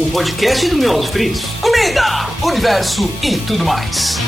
o podcast do Miolos Fritos. Comida, universo e tudo mais.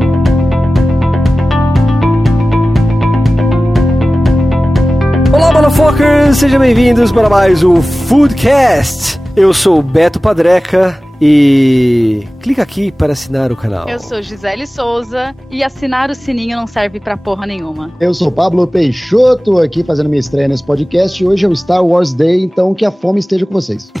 Olá, motherfuckers! Sejam bem-vindos para mais um Foodcast. Eu sou o Beto Padreca e clica aqui para assinar o canal. Eu sou Gisele Souza e assinar o sininho não serve pra porra nenhuma. Eu sou Pablo Peixoto, aqui fazendo minha estreia nesse podcast. Hoje é o Star Wars Day, então que a fome esteja com vocês.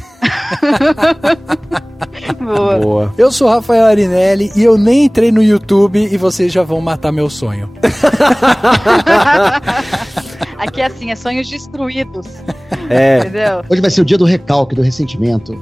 Boa. Boa. Eu sou Rafael Arinelli e eu nem entrei no YouTube e vocês já vão matar meu sonho. Aqui é assim, é sonhos destruídos. É, Entendeu? Hoje vai ser o dia do recalque, do ressentimento.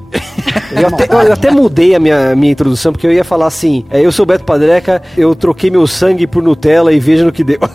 Eu até, eu até mudei a minha, minha introdução, porque eu ia falar assim: é, eu sou o Beto Padreca, eu troquei meu sangue por Nutella e veja no que deu.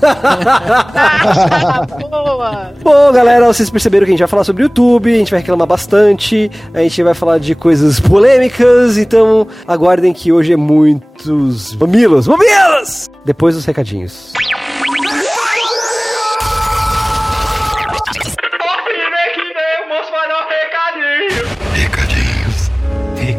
Boa! Bom, galera, vocês perceberam que a gente vai falar sobre o YouTube, a gente vai reclamar bastante, a gente vai falar de coisas polêmicas, então aguardem que hoje é muitos mamilos, mamilos! Depois dos recadinhos.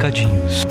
Recadinhos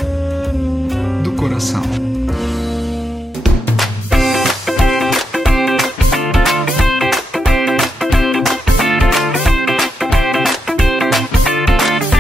do coração.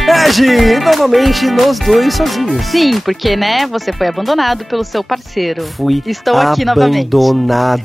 É, Gi, novamente nós dois sozinhos. Sim, porque, né, você foi abandonado pelo seu parceiro. Fui Estou aqui novamente. abandonado.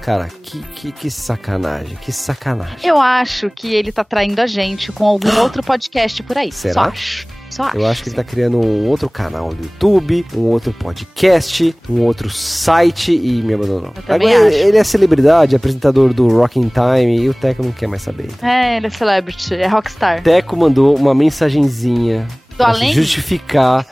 Cara, que, que, que sacanagem, que sacanagem. Eu acho que ele tá traindo a gente com algum outro podcast por aí. Será? Só acho. Só acho. Eu acho que ele tá criando um outro canal do YouTube, um outro podcast, um outro site e me abandonou. Agora acho. ele é celebridade, apresentador do Rocking Time e o Teco não quer mais saber. É, ele é celebrity, é rockstar. Teco mandou uma mensagenzinha Do além? justificar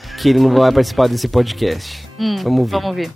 que ele não vai participar desse podcast. Hum, Vamos ver. Vamos ver.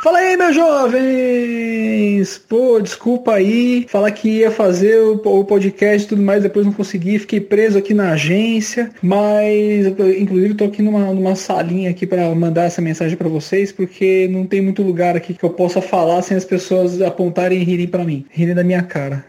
Fala aí, meus jovens! Pô, desculpa aí, falar que ia fazer o, podcast e tudo mais, depois não consegui, fiquei preso aqui na agência, mas inclusive tô aqui numa, numa salinha aqui para mandar essa mensagem para vocês, porque não tem muito lugar aqui que eu possa falar sem as pessoas apontarem e rirem para mim, rirem da minha cara.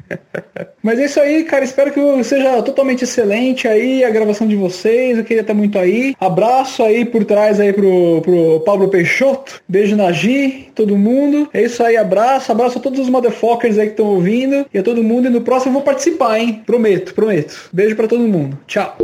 mas é isso aí, cara, espero que seja totalmente excelente aí a gravação de vocês, eu queria estar muito aí. Abraço aí por trás aí pro, pro Pablo Peixoto, beijo na Gi, todo mundo. É isso aí, abraço, abraço a todos os motherfuckers aí que estão ouvindo e a todo mundo. E no próximo eu vou participar, hein? Prometo, prometo. Beijo pra todo mundo. Tchau.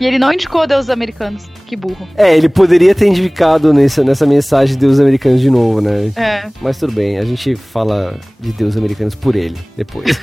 E ele não indicou Deus Americanos. Que burro. É, ele poderia ter indicado nessa, nessa mensagem Deus Americanos de novo, né? É. Mas tudo bem, a gente fala de Deus Americanos por ele depois.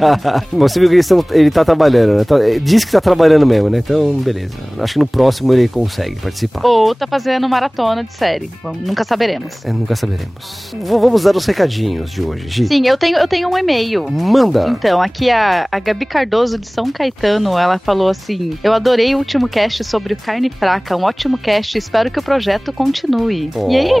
Bom, você viu que eles tão, ele tá trabalhando, né? Tá- diz que tá trabalhando mesmo, né? Então, beleza. Acho que no próximo ele consegue participar. Ou tá fazendo maratona de série. Vamos- nunca saberemos. É, nunca saberemos. V- vamos dar os recadinhos de hoje, Gi. Sim, eu tenho, eu tenho um e-mail. Manda! Então, aqui a, a Gabi Cardoso de São Caetano, ela falou assim: Eu adorei último cast sobre o carne fraca, um ótimo cast, espero que o projeto continue. Oh. E aí a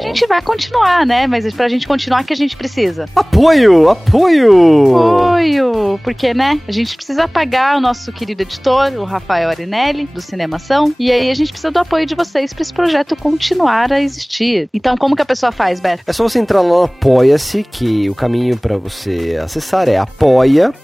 gente vai continuar, né? Mas pra gente continuar, o que a gente precisa? Apoio! Apoio! Apoio! Porque, né? A gente precisa pagar o nosso querido editor, o Rafael Arinelli, do Cinemação, e aí a gente precisa do apoio de vocês pra esse projeto continuar a existir. Então, como que a pessoa faz, Beto? É só você entrar lá no Apoia-se, que o caminho para você acessar é apoia.se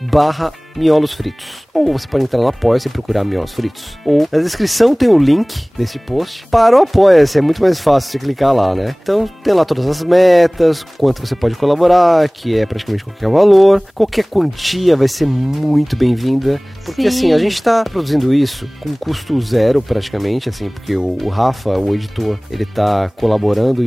barra miolos fritos. Ou você pode entrar no Apoia-se e procurar miolos fritos. Ou na descrição tem o link desse post para o Apoia-se. É muito mais fácil você clicar lá, né? Então tem lá todas as metas, quanto você pode colaborar, que é praticamente qualquer valor. Qualquer quantia vai ser muito bem-vinda. Porque Sim. assim, a gente tá produzindo isso com custo zero praticamente, assim, porque o, o Rafa, o editor, ele tá colaborando e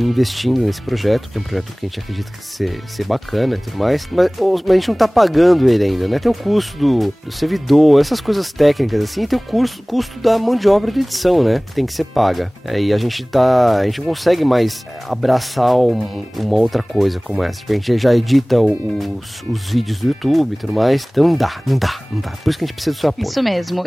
investindo nesse projeto, que é um projeto que a gente acredita que ser, ser bacana e tudo mais, mas, mas a gente não tá pagando ele ainda, né? Tem o custo do, do servidor, essas coisas técnicas assim, e tem o custo, custo da mão de obra de edição, né? Tem que ser paga. Aí a gente tá. A gente não consegue mais é, abraçar um- uma outra coisa como essa. Tipo, a gente já edita os, os vídeos do YouTube e tudo mais. Então não dá, não dá, não dá. Por isso que a gente precisa do seu apoio. Isso mesmo.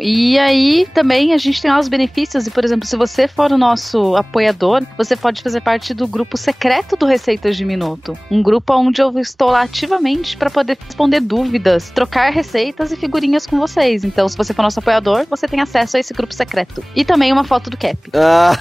E aí também a gente tem lá os benefícios. E, por exemplo, se você for o nosso apoiador, você pode fazer parte do grupo secreto do Receitas de Minuto. Um grupo onde eu estou lá ativamente para poder responder dúvidas, trocar receitas e figurinhas com vocês. Então, se você for nosso apoiador, você tem acesso a esse grupo secreto. E também uma foto do Cap. Ah,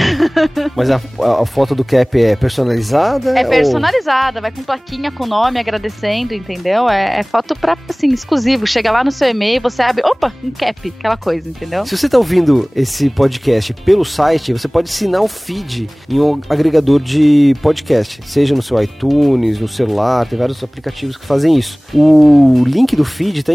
mas a, a- foto do Cap é personalizada? É ou- personalizada, vai com plaquinha com nome agradecendo, entendeu? É, é foto pra, assim, exclusivo. Chega lá no seu e-mail, você abre, opa, um cap, aquela coisa, entendeu? Se você está ouvindo esse podcast pelo site, você pode assinar o feed em um agregador de podcast, seja no seu iTunes, no celular, tem vários aplicativos que fazem isso. O link do feed está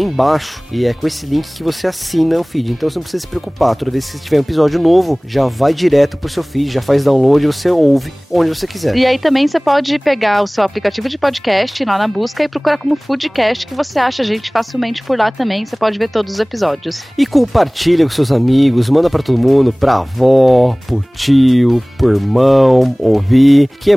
embaixo e é com esse link que você assina o feed. Então você não precisa se preocupar, toda vez que tiver um episódio novo, já vai direto pro seu feed, já faz download e você ouve onde você quiser. E aí também você pode pegar o seu aplicativo de podcast lá na busca e procurar como Foodcast, que você acha a gente facilmente por lá também. Você pode ver todos os episódios. E compartilha com seus amigos, manda pra todo mundo, pra avó, pro tio, pro irmão, ouvir, que é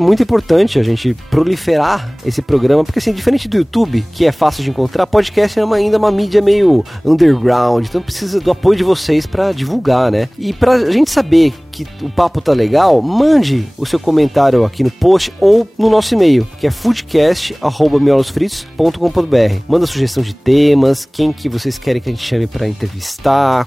muito importante a gente proliferar esse programa, porque assim, diferente do YouTube, que é fácil de encontrar, podcast é uma- ainda uma mídia meio underground, então precisa do apoio de vocês pra divulgar, né? E pra gente saber que o papo tá legal, mande o seu comentário aqui no post ou no nosso e-mail, que é foodcast@miolosfritos.com.br. Manda sugestão de temas, quem que vocês querem que a gente chame pra entrevistar,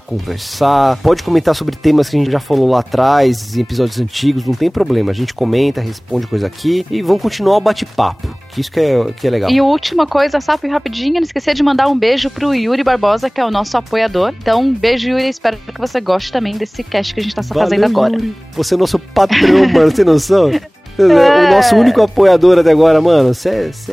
conversar. Pode comentar sobre temas que a gente já falou lá atrás, em episódios antigos, não tem problema. A gente comenta, responde coisa aqui e vamos continuar o bate-papo, que isso que é, que é legal. E última coisa, sabe, rapidinho, não esquecer de mandar um beijo pro Yuri Barbosa, que é o nosso apoiador. Então, um beijo, Yuri. Espero que você goste também desse cast que a gente tá fazendo Valeu, agora. Yuri. Você é nosso patrão, mano, tem noção? O nosso único apoiador até agora, mano. Você é, você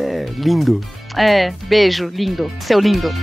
é lindo. É, beijo, lindo. Seu lindo.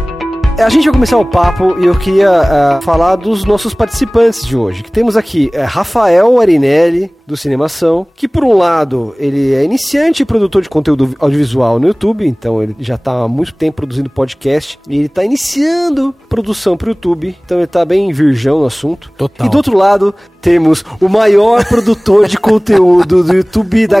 A gente vai começar o papo e eu queria ah, falar dos nossos participantes de hoje. Que temos aqui é, Rafael Arinelli, do Cinemação, que por um lado ele é iniciante e produtor de conteúdo audiovisual no YouTube, então ele já está há muito tempo produzindo podcast e ele está iniciando produção para o YouTube, então ele está bem virgão no assunto. Total. E do outro lado temos o maior produtor de conteúdo do YouTube da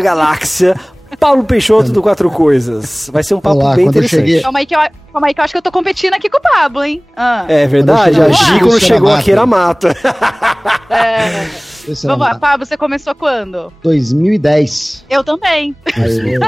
galáxia, Paulo Peixoto do Quatro Coisas. Vai ser um papo Olá, bem interessante. cheguei- Calma aí, que eu, calma aí, que eu acho que eu tô competindo aqui com o Pablo, hein? Ah. É verdade, a Gi quando chegou aqui era mata. Esse Vamos lá. Pablo, você começou quando? 2010. Eu também. Aí eu-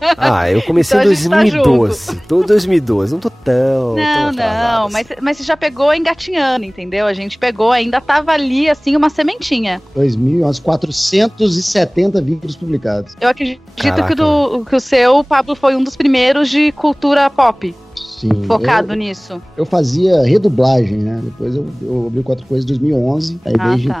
Ah, eu comecei Então em a gente tá 2012. Tô 2012, não tô tão. Não, não, assim. mas, mas você já pegou engatinhando, entendeu? A gente pegou, ainda tava ali, assim, uma sementinha. 2000, umas 470 vídeos publicados. Eu acredito Caraca, que, do, que o seu, Pablo, foi um dos primeiros de cultura pop, Sim. focado eu, nisso. eu fazia redublagem, né? Depois eu, eu abri quatro coisas em 2011. Aí Ah, desde tá.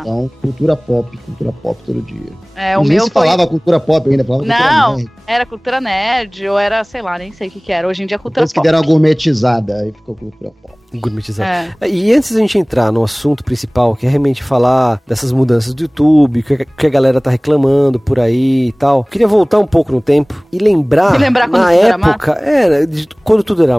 então, cultura pop, cultura pop todo dia. É, o meu se foi... falava cultura pop ainda, falava Não, cultura nerd. era cultura nerd, ou era, sei lá, nem sei o que que era. Hoje em dia é cultura Depois que pop. deram uma gourmetizada, aí ficou cultura pop. Gourmetizado. É. E antes da gente entrar no assunto principal, que é realmente falar dessas mudanças do YouTube, que, que a galera tá reclamando por aí e tal, queria voltar um pouco no tempo e lembrar, E lembrar quando na tudo era época, era de quando tudo era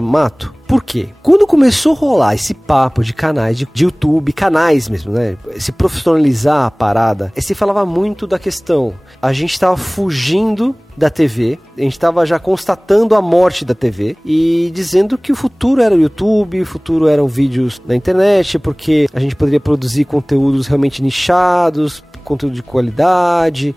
mato. Por quê? Quando começou a rolar esse papo de canais de, de YouTube, canais mesmo, né? Se profissionalizar a parada, se falava muito da questão. A gente tava fugindo da TV, a gente tava já constatando a morte da TV e dizendo que o futuro era o YouTube, o futuro eram vídeos na internet, porque a gente poderia produzir conteúdos realmente nichados, conteúdo de qualidade,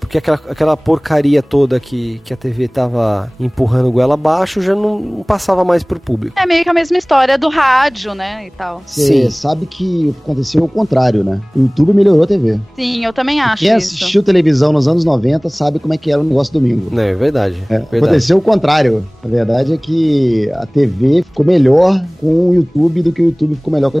porque aquela, aquela porcaria toda que, que a TV tava empurrando goela abaixo já não, não passava mais pro público. É meio que a mesma história do rádio, né, e tal. Você Sim. sabe que aconteceu o contrário, né? O YouTube melhorou a TV. Sim, eu também acho Quem isso. assistiu televisão nos anos 90 sabe como é que era o negócio domingo. Não, é verdade. É, verdade. aconteceu o contrário. A verdade é que a TV ficou melhor com o YouTube do que o YouTube ficou melhor com a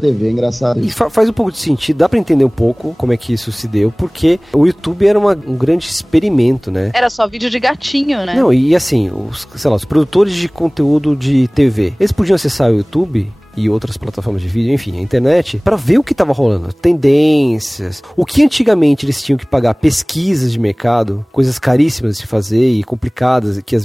TV. É engraçado. E fa- faz um pouco de sentido, dá pra entender um pouco como é que isso se deu, porque o YouTube era uma- um grande experimento, né? Era só vídeo de gatinho, né? Não, e assim, os, sei lá, os produtores de conteúdo de TV, eles podiam acessar o YouTube e outras plataformas de vídeo, enfim, a internet, pra ver o que tava rolando, tendências, o que antigamente eles tinham que pagar pesquisas de mercado, coisas caríssimas de se fazer e complicadas, que às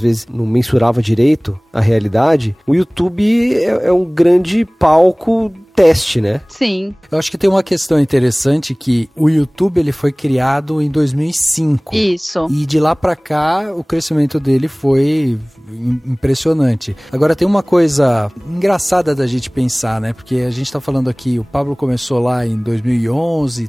vezes não mensurava direito a realidade. O YouTube é, é um grande palco teste, né? Sim. Eu acho que tem uma questão interessante que o YouTube ele foi criado em 2005. Isso. E de lá pra cá, o crescimento dele foi im- impressionante. Agora tem uma coisa engraçada da gente pensar, né? Porque a gente tá falando aqui, o Pablo começou lá em 2011 e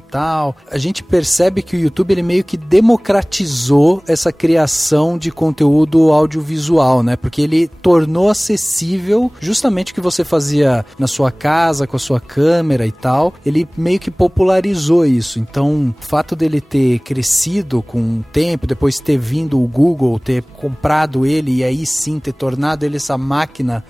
tal. A gente percebe que o YouTube ele meio que democratizou essa criação de conteúdo audiovisual, né? Porque ele tornou acessível justamente o que você fazia na sua casa, com a sua câmera e tal. Ele meio que popularizou isso. Então, o fato dele ter crescido com o tempo, depois ter vindo o Google, ter comprado ele e aí sim ter tornado ele essa máquina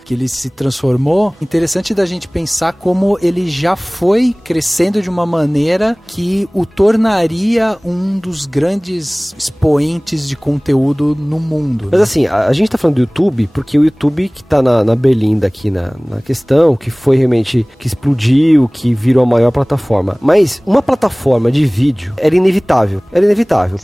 que ele se transformou, interessante da gente pensar como ele já foi crescendo de uma maneira que o tornaria um dos grandes expoentes de conteúdo no mundo. Mas né? assim, a, a gente tá falando do YouTube porque o YouTube que tá na, na berlinda aqui na, na questão, que foi realmente, que explodiu, que virou a maior plataforma. Mas uma plataforma de vídeo era inevitável. Era inevitável,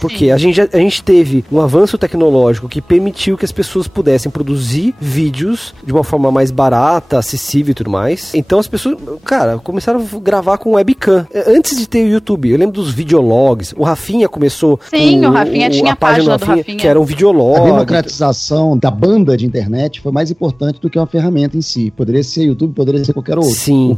porque a gente, a gente teve um avanço tecnológico que permitiu que as pessoas pudessem produzir vídeos de uma forma mais barata, acessível e tudo mais. Então as pessoas, cara, começaram a gravar com webcam. É, Antes de ter o YouTube, eu lembro dos videologs. O Rafinha começou. Sim, com o Rafinha tinha a página página do Rafinha. que era um videolog. A democratização da banda de internet foi mais importante do que uma ferramenta em si. Poderia ser YouTube, poderia ser qualquer outro. Sim, O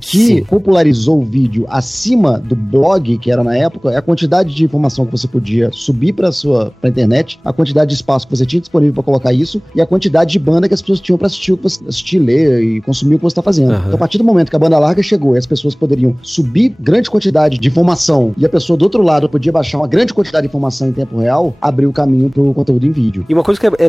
que sim. popularizou o vídeo acima do blog, que era na época, é a quantidade de informação que você podia subir para sua pra internet, a quantidade de espaço que você tinha disponível para colocar isso e a quantidade de banda que as pessoas tinham para assistir, o que você- assistir, ler e consumir o que você está fazendo. Aham. Então, a partir do momento que a banda larga chegou e as pessoas poderiam subir grande quantidade de informação e a pessoa do outro lado podia baixar uma grande quantidade de informação em tempo real, abriu o caminho para o conteúdo em vídeo. E uma coisa que é- é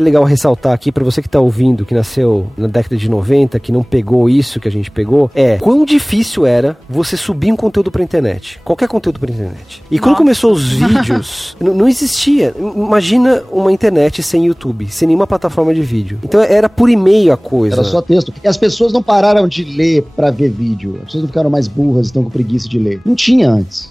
legal ressaltar aqui pra você que tá ouvindo, que nasceu na década de 90, que não pegou isso que a gente pegou, é quão difícil era você subir um conteúdo pra internet. Qualquer conteúdo pra internet. E quando Nossa. começou os vídeos, não existia. Imagina uma internet sem YouTube, sem nenhuma plataforma de vídeo. Então era por e-mail a coisa. Era só texto. E as pessoas não pararam de ler pra ver vídeo. As pessoas não ficaram mais burras, estão com preguiça de ler. Não tinha antes.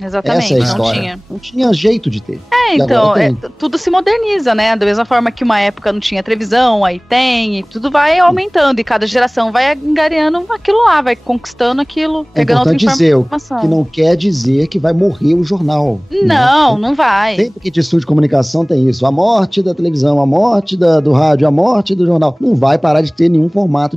Exatamente, Essa é a não história. tinha. Não tinha jeito de ter. É, E então, é, tudo se moderniza, né? Da mesma forma que uma época não tinha televisão, aí tem, e tudo vai aumentando, e cada geração vai angariando aquilo lá, vai conquistando aquilo, É pegando outra importante dizer o informação. que não quer dizer que vai morrer o jornal. Não, né? não vai. Sempre que de de comunicação tem isso. A morte da televisão, a morte da- do rádio, a morte do jornal. Não vai parar de ter nenhum formato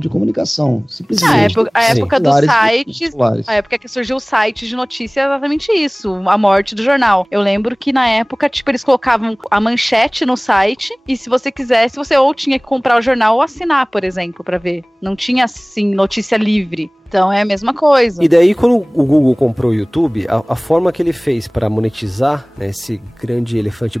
de comunicação. Simplesmente. A época, a época dos sites, a época que surgiu o site de notícia é exatamente isso, a morte do jornal. Eu lembro que na época, tipo, eles colocavam a manchete no site e se você quisesse, você ou tinha que comprar o jornal ou assinar, por exemplo, pra ver. Não tinha assim notícia livre. Então é a mesma coisa. E daí, quando o Google comprou o YouTube, a, a forma que ele fez para monetizar né, esse grande elefante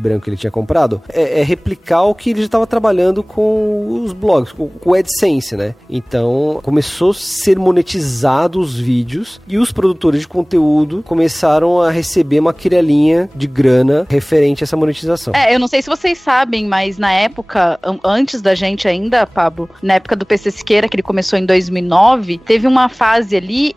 branco que ele tinha comprado é, é replicar o que ele já estava trabalhando com os blogs, com, com o AdSense, né? Então, começou a ser monetizado os vídeos e os produtores de conteúdo começaram a receber uma quirelhinha de grana referente a essa monetização. É, eu não sei se vocês sabem, mas na época, an- antes da gente ainda, Pablo, na época do PC Siqueira, que ele começou em 2009, teve uma fase ali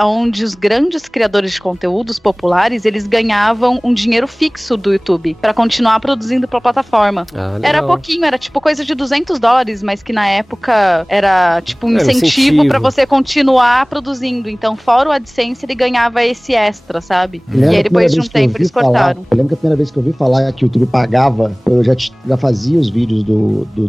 onde os grandes criadores de conteúdos populares, eles ganhavam um dinheiro fixo do YouTube pra continuar produzindo pra plataforma. Ah, Era pouquinho, era tipo coisa de 200 dólares, mas que na época era tipo um Era incentivo incentivo. pra você continuar produzindo. Então, fora o AdSense, ele ganhava esse extra, sabe? E a aí depois de um tempo eles falar- cortaram. Eu lembro que a primeira vez que eu ouvi falar que o YouTube pagava, eu já, já fazia os vídeos do, do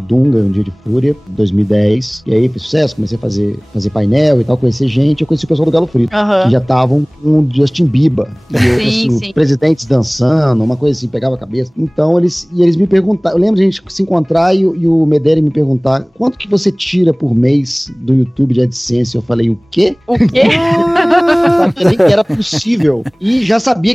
Dunga, Um Dia de Fúria, 2010. E aí fez sucesso, comecei a fazer, fazer painel e tal, conhecer gente. Eu conheci o pessoal do Galo Frito. Que já estavam com o Justin Bieber. E Sim, assim, sim. presidentes dançando, uma coisa assim, pegava a cabeça. Então eles. E eles me perguntaram. Eu lembro de a gente se encontrar e, o- e o Mederi me perguntar quanto que você tira por mês do YouTube de AdSense. Eu falei, o quê? O quê? Sabia nem que era possível. E já sabia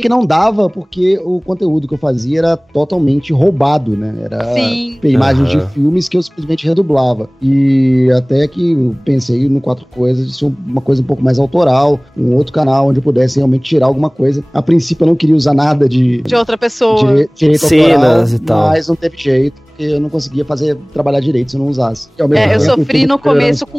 que não dava, porque o conteúdo que eu fazia era totalmente roubado, né? Era Sim. imagens Aham. de filmes que eu simplesmente redublava. E até que eu pensei no Quatro Coisas, de ser uma coisa pouco mais autoral, um outro canal onde eu pudesse realmente tirar alguma coisa. A princípio eu não queria usar nada de, De outra pessoa. dire- direito Cenas autoral, e tal. mas não teve jeito. Porque eu não conseguia fazer trabalhar direito se eu não usasse. Ao mesmo É, eu tempo, sofri no começo com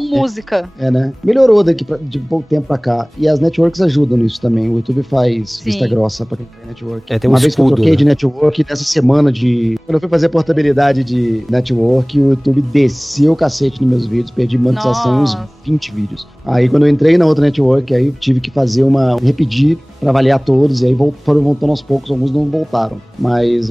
música. É, né? Melhorou daqui pra, de pouco tempo pra cá. E as networks ajudam nisso também. O YouTube faz Sim. vista grossa pra quem tem network. É, tem um Uma vez que eu escudo, troquei né? de network, nessa semana de. Quando eu fui fazer portabilidade de network, o YouTube desceu o cacete nos meus vídeos, perdi monetização uns Nossa. 20 vídeos. Aí quando eu entrei na outra network, aí eu tive que fazer uma. repetir pra avaliar todos, e aí foram voltando aos poucos, alguns não voltaram. Mas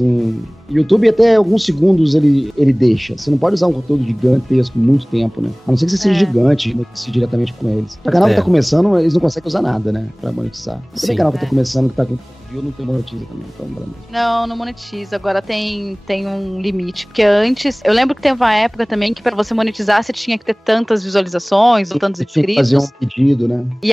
um. YouTube até alguns segundos ele, ele deixa. Você não pode usar um conteúdo gigantesco muito tempo, né? A não ser que você seja É. gigante e diretamente com eles. Pra canal É. que tá começando, eles não conseguem usar nada, né? Pra monetizar. Tem canal que tá É. começando, que tá com view, não tem monetiza também. Então. Não, não monetiza. Agora tem, tem um limite. Porque antes, eu lembro que teve uma época também que pra você monetizar você tinha que ter tantas visualizações ou tantos Você tinha que fazer inscritos. um pedido, né? E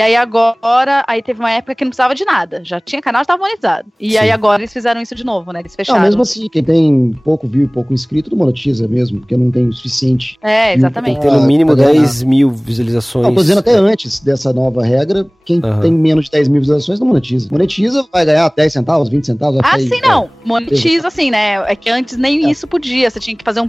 aí agora, aí teve uma época que não precisava de nada. Já tinha canal, já tava monetizado. E Sim. aí agora eles fizeram isso de novo, né? Eles Não, fecharam. mesmo assim, quem tem pouco view e pouco inscrito, não monetiza mesmo, porque não tem o suficiente. É, exatamente. Tem no mínimo tá ganhando 10 mil visualizações. Não, tô dizendo até antes dessa nova regra, quem Aham. tem menos de 10 mil visualizações não monetiza. Monetiza, vai ganhar 10 centavos, 20 centavos. Ah, sim, não. Monetiza, assim, né? É que antes nem É. isso podia. Você tinha que fazer um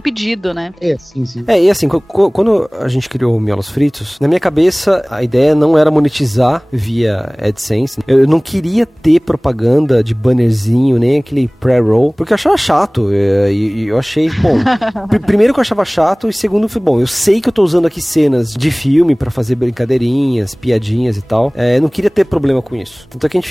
pedido, né? É, sim, sim. É, e assim, quando a gente criou o Miolos Fritos, na minha cabeça a ideia não era monetizar via AdSense. Eu não queria ter propaganda de bannerzinho, nem aquele pré-roll, porque eu achava chato. é, E, e eu achei, bom. pr- primeiro que eu achava chato, e segundo, foi bom. Eu sei que eu tô usando aqui cenas de filme pra fazer brincadeirinhas, piadinhas e tal. É, eu não queria ter problema com isso. Tanto é que a gente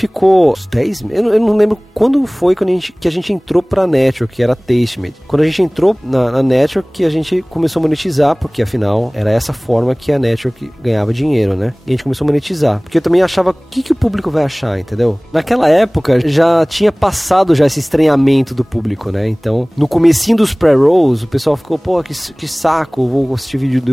ficou uns 10 meses. Eu, eu não lembro quando foi quando a gente, que a gente entrou pra Network, que era Tastemade. Quando a gente entrou na, na Network, que a gente começou a monetizar, porque afinal era essa forma que a Network ganhava dinheiro, né? E a gente começou a monetizar. Porque eu também achava, o que, que o público vai achar, entendeu? Naquela época já tinha passado já esse estranhamento do público, né? Então, no comecinho dos pré-rolls, o pessoal ficou, pô, que, que saco, vou assistir vídeo do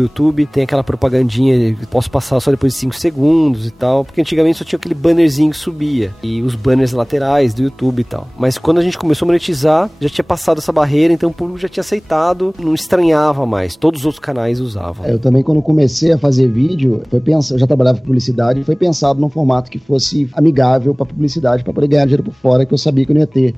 YouTube, tem aquela propagandinha, posso passar só depois de 5 segundos e tal, porque antigamente só tinha aquele bannerzinho que subia, e os banners laterais do YouTube e tal. Mas quando a gente começou a monetizar, já tinha passado essa barreira, então o público já tinha aceitado, não estranhava mais, todos os outros canais usavam. É, Eu também, quando comecei a fazer vídeo, foi pensar, eu já trabalhava com publicidade, foi pensado num formato que fosse amigável para publicidade, para poder ganhar dinheiro por fora, que eu sabia que eu não ia ter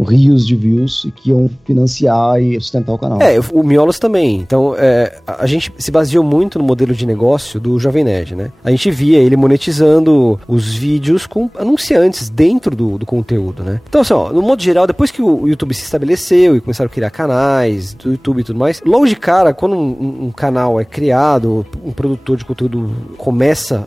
rios de views e que iam financiar e sustentar o canal. É, o Miolos também. Então, é, a a gente se baseou muito no modelo de negócio do Jovem Nerd, né? A gente via ele monetizando os vídeos com anunciantes dentro do, do conteúdo, né? Então, assim, ó, no modo geral, depois que o YouTube se estabeleceu e começaram a criar canais do YouTube e tudo mais, logo de cara, quando um, um- canal é criado, um produtor de conteúdo começa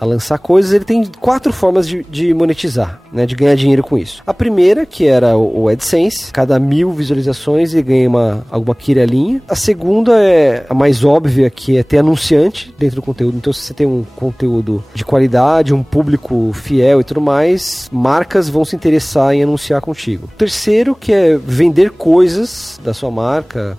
a lançar coisas, ele tem quatro formas de, de monetizar, né? De ganhar dinheiro com isso. A primeira, que era o, o AdSense, cada mil visualizações ele ganha uma, alguma quirelinha. A segunda é a mais óbvia, que é ter anunciante dentro do conteúdo. Então, se você tem um conteúdo de qualidade, um público fiel e tudo mais, marcas vão se interessar em anunciar contigo. Terceiro, que é vender coisas da sua marca,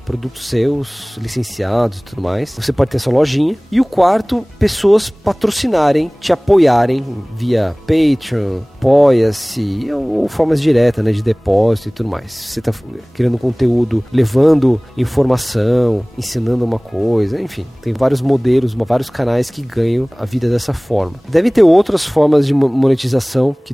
produtos seus, licenciados e tudo mais. Você pode ter sua lojinha. E o quarto, pessoas patrocinarem, te apoiarem via Patreon, apoia-se, ou, ou formas diretas, né, de depósito e tudo mais. Você está criando conteúdo, levando informação, ensinando uma coisa, enfim, tem vários modelos, vários canais que ganham a vida dessa forma. Deve ter outras formas de mo- monetização que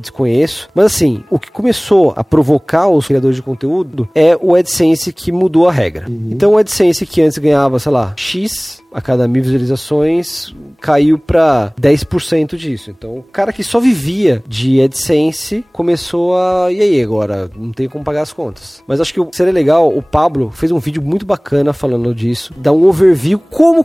desconheço, mas assim, o que começou a provocar os criadores de conteúdo é o AdSense que mudou a regra. Então o AdSense que antes ganhava, sei lá, X a cada mil visualizações caiu para 10% disso. Então, o cara que só vivia de AdSense começou a. E aí, agora? Não tem como pagar as contas. Mas acho que seria legal. O Pablo fez um vídeo muito bacana falando disso. Dá um overview como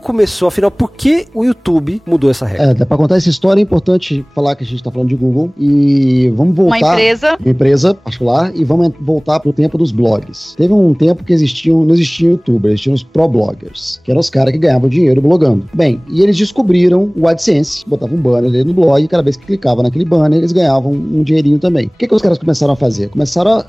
começou, afinal, por que o YouTube mudou essa regra. É, dá pra contar essa história, é importante falar que a gente tá falando de Google. E vamos voltar. Uma empresa. Uma empresa particular e vamos voltar pro tempo dos blogs. Teve um tempo que existiam, não existiam youtubers, existiam os pro bloggers, que eram os caras que ganhavam dinheiro blogando. Bem, e eles descobriram o AdSense, botavam um banner ali no blog e cada vez que clicava naquele banner, eles ganhavam um dinheirinho também. O que, que os caras começaram a fazer? Começaram a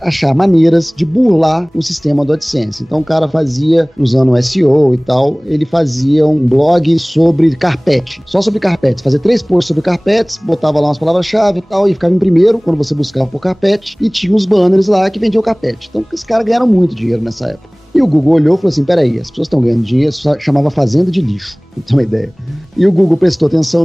achar maneiras de burlar o sistema do AdSense. Então o cara fazia, usando um SEO e tal, ele fazia um blog sobre carpete, só sobre carpetes, fazia três posts sobre carpetes, botava lá umas palavras-chave e tal, e ficava em primeiro quando você buscava por carpete, e tinha os banners lá que vendiam carpete. Então os caras ganharam muito dinheiro nessa época. E o Google olhou e falou assim: peraí, as pessoas estão ganhando dinheiro, chamava Fazenda de Lixo. pra ter uma ideia. E o Google prestou atenção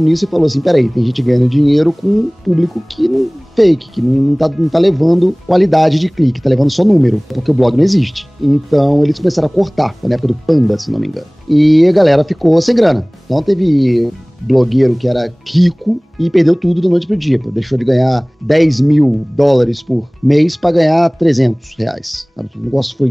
nisso e falou assim: peraí, tem gente ganhando dinheiro com um público que não fake, que não tá, não tá levando qualidade de clique, tá levando só número, porque o blog não existe. Então eles começaram a cortar, na época do Panda, se não me engano. E a galera ficou sem grana. Então teve blogueiro que era rico e perdeu tudo da noite pro dia. Deixou de ganhar 10 mil dólares por mês para ganhar 300 reais. O negócio foi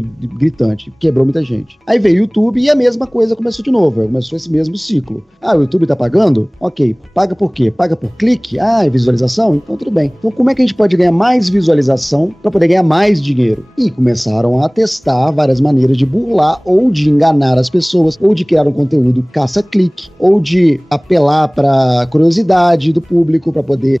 gritante, quebrou muita gente. Aí veio o YouTube e a mesma coisa começou de novo. Começou esse mesmo ciclo. Ah, o YouTube tá pagando? Ok. Paga por quê? Paga por clique? Ah, é visualização? Então tudo bem. Então como é que a gente pode ganhar mais visualização para poder ganhar mais dinheiro? E começaram a testar várias maneiras de burlar ou de enganar as pessoas, ou de criar um conteúdo caça-clique, ou de apelar para curiosidade do público para poder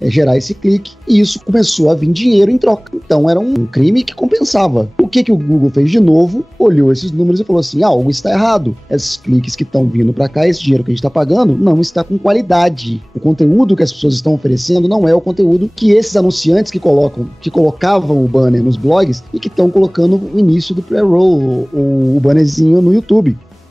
é, gerar esse clique. E isso começou a vir dinheiro em troca. Então era um crime que compensava. O que, que o Google fez de novo? Olhou esses números e falou assim: ah, algo está errado. Esses cliques que estão vindo para cá, esse dinheiro que a gente está pagando, não está com qualidade. O conteúdo que as pessoas estão oferecendo não é o conteúdo que esses anunciantes que colocam, que colocavam o banner nos blogs e que estão colocando o início do pre-roll, o, o bannerzinho no YouTube.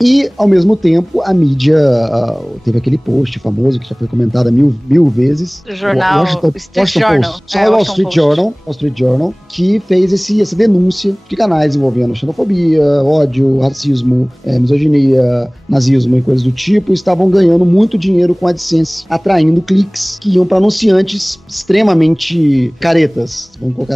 E, ao mesmo tempo, a mídia uh, teve aquele post famoso que já foi comentado mil, mil vezes. Jornal Washington, Street Washington Journal. Post, só é, Wall Street Post. Journal, Wall Street Journal, que fez esse, essa denúncia de canais envolvendo xenofobia, ódio, racismo, é, misoginia, nazismo e coisas do tipo, estavam ganhando muito dinheiro com a AdSense, atraindo cliques que iam para anunciantes extremamente caretas, vamos colocar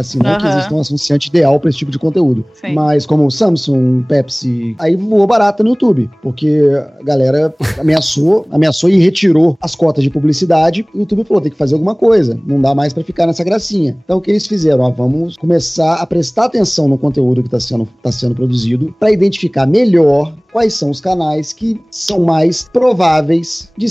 assim, não uh -huh. que exista um anunciante ideal para esse tipo de conteúdo, Sim. mas como Samsung, Pepsi, aí voou barata no YouTube. YouTube, porque a galera ameaçou, ameaçou e retirou as cotas de publicidade. O YouTube falou: tem que fazer alguma coisa, não dá mais para ficar nessa gracinha. Então o que eles fizeram? Vamos começar a prestar atenção no conteúdo que está sendo, tá sendo produzido para identificar melhor quais são os canais que são mais prováveis de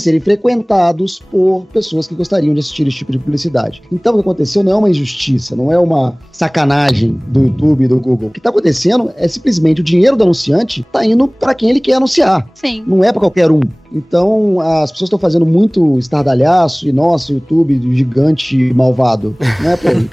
serem frequentados por pessoas que gostariam de assistir esse tipo de publicidade. Então, o que aconteceu não é uma injustiça, não é uma sacanagem do YouTube e do Google. O que está acontecendo é simplesmente o dinheiro do anunciante está indo para quem ele quer anunciar. Sim. Não é para qualquer um. Então, as pessoas estão fazendo muito estardalhaço e, nossa, YouTube gigante malvado. Não é por aí.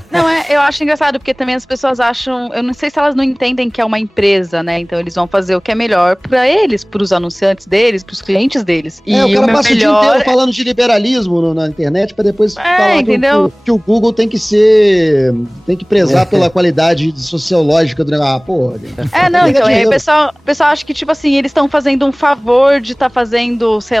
não, é, eu acho engraçado, porque também as pessoas acham. Eu não sei se elas não entendem que é uma empresa, né? Então, eles vão fazer o que é melhor para eles, para os anunciantes deles, para os clientes deles. E é, o cara o passa melhor... o dia inteiro falando de liberalismo no, na internet para depois é, falar que o, que o, Google tem que ser. tem que prezar é. pela qualidade sociológica do negócio. Ah, porra. É, não, então, aí o pessoal, pessoal acha que, tipo assim, eles estão fazendo um favor de estar tá fazendo fazendo, sei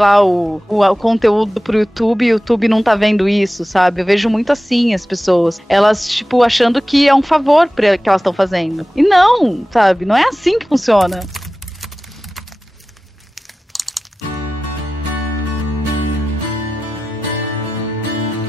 lá, o, o, o, conteúdo pro YouTube e o YouTube não tá vendo isso, sabe? Eu vejo muito assim as pessoas. Elas, tipo, achando que é um favor pra, que elas estão fazendo. E não, sabe? Não é assim que funciona.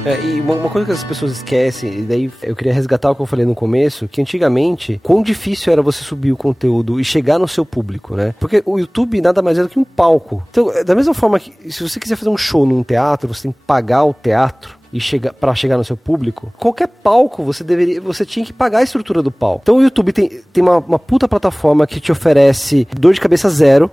É, e uma, uma, coisa que as pessoas esquecem, e daí eu queria resgatar o que eu falei no começo, que antigamente, quão difícil era você subir o conteúdo e chegar no seu público, né? Porque o YouTube nada mais é do que um palco. Então, da mesma forma que se você quiser fazer um show num teatro, você tem que pagar o teatro e chegar para chegar no seu público, qualquer palco você deveria, você tinha que pagar a estrutura do palco. Então o YouTube tem, tem uma, uma puta plataforma que te oferece dor de cabeça zero.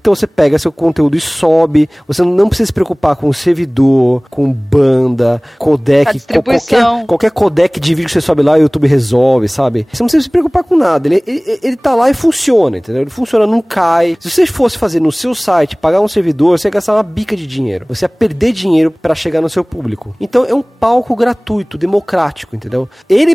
Então você pega seu conteúdo e sobe. Você não precisa se preocupar com servidor, com banda, codec, qualquer, qualquer codec de vídeo que você sobe lá, o YouTube resolve, sabe? Você não precisa se preocupar com nada. Ele, ele, ele tá lá e funciona, entendeu? Ele funciona, não cai. Se você fosse fazer no seu site, pagar um servidor, você ia gastar uma bica de dinheiro. Você ia perder dinheiro para chegar no seu público. Então é um palco gratuito, democrático, entendeu? Ele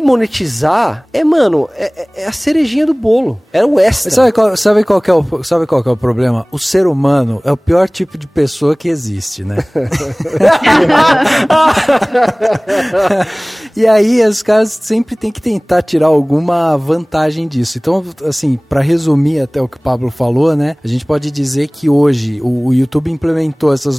monetizar é, mano, é, é a cerejinha do bolo. É o extra. Sabe qual, sabe, qual é o, sabe qual é o problema? O ser humano é o pior tipo de pessoa que existe, né? e aí os caras sempre tem que tentar tirar alguma vantagem disso. Então, assim, para resumir até o que o Pablo falou, né? A gente pode dizer que hoje o, o YouTube implementou essas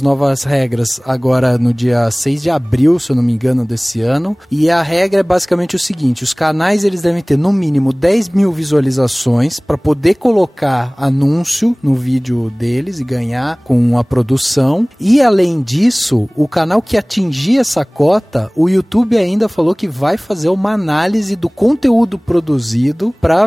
novas regras agora no dia 6 de abril, se eu não me engano, desse ano. E a regra é basicamente o seguinte: os canais eles devem ter no mínimo 10 mil visualizações para poder colocar anúncio no vídeo deles e ganhar com a produção. E além disso, o canal que atingir essa cota, o YouTube ainda falou que vai fazer uma análise do conteúdo produzido para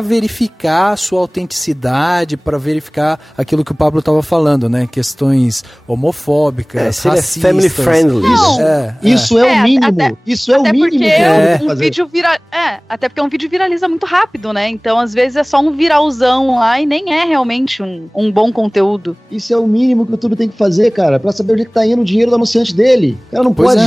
verificar a sua autenticidade, para verificar aquilo que o Pablo estava falando, né? Questões homofóbicas, é, racistas. Family friendly. Isso é, é. isso é, é o mínimo mínimo. até- Isso é o mínimo porque que eu É. um fazer. vídeo vira, é, até porque um vídeo viraliza muito rápido, né? Então às vezes é só um viralzão lá e nem é realmente um, um bom conteúdo. Isso é o mínimo que o YouTube tem que fazer, cara, pra saber onde é que tá indo o dinheiro do anunciante dele. O cara não Pois pode é,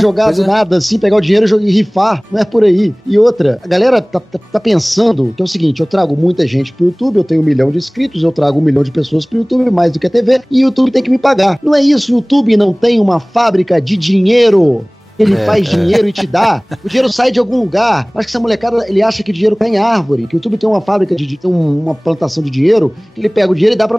jogar do é. nada assim, pegar o dinheiro e e rifar. Não é por aí. E outra, a galera tá, tá- tá pensando que é o seguinte: eu trago muita gente pro YouTube, eu tenho um milhão de inscritos, eu trago um milhão de pessoas pro YouTube, mais do que a TV, e o YouTube tem que me pagar. Não é isso, o YouTube não tem uma fábrica de dinheiro. Ele É, faz dinheiro e te dá. O dinheiro sai de algum lugar. Acho que essa molecada, ele acha que dinheiro cai em árvore. Que o YouTube tem uma fábrica de, tem um- uma plantação de dinheiro, que ele pega o dinheiro e dá pra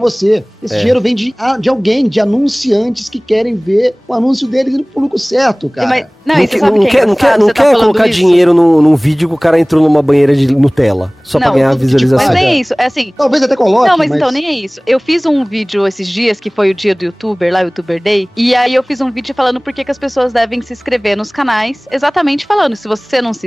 você. Esse É. dinheiro vem de, ah, de alguém, de anunciantes que querem ver o anúncio deles indo pro lucro certo, cara. Mas- não, não e sabe não que é quer, não quer, não tá quer colocar isso? dinheiro num, num vídeo que o cara entrou numa banheira de Nutella. Só pra Não, ganhar tipo, visualização. Mas nem é isso, é assim, Talvez até coloque, Não, mas, então nem é isso. Eu fiz um vídeo esses dias, que foi o dia do youtuber, lá, o Youtuber Day, e aí eu fiz um vídeo falando por que que as pessoas devem se inscrever nos canais, exatamente falando, se você não se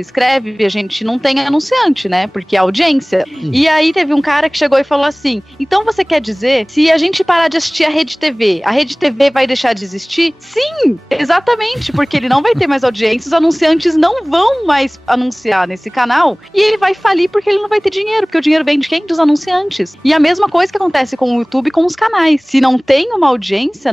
inscreve, a gente não tem anunciante, né? Porque é audiência. E aí teve um cara que chegou e falou assim: então você quer dizer, se a gente parar de assistir a Rede TV, a Rede TV vai deixar de existir? Sim, exatamente, porque ele não vai ter mais audiência, os anunciantes não vão mais anunciar nesse canal, e ele vai falir porque ele não vai ter dinheiro, porque o dinheiro vem de quem? Dos anunciantes. E a mesma coisa que acontece com o YouTube e com os canais. Se não tem uma audiência,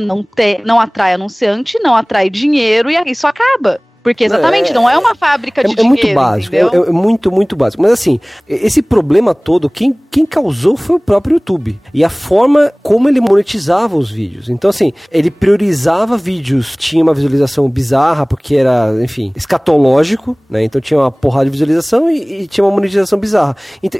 não, te, não atrai anunciante, não atrai dinheiro e isso acaba. Porque exatamente, É- não é uma fábrica É, de é dinheiro. muito básico, é, é muito, muito básico. Mas assim, esse problema todo, quem, quem causou foi o próprio YouTube. E a forma como ele monetizava os vídeos. Então, assim, ele priorizava vídeos, tinha uma visualização bizarra, porque era, enfim, escatológico, né? Então tinha uma porrada de visualização e, e tinha uma monetização bizarra. Então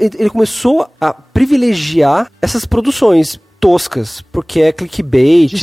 ele começou a privilegiar essas produções toscas, porque é clickbait,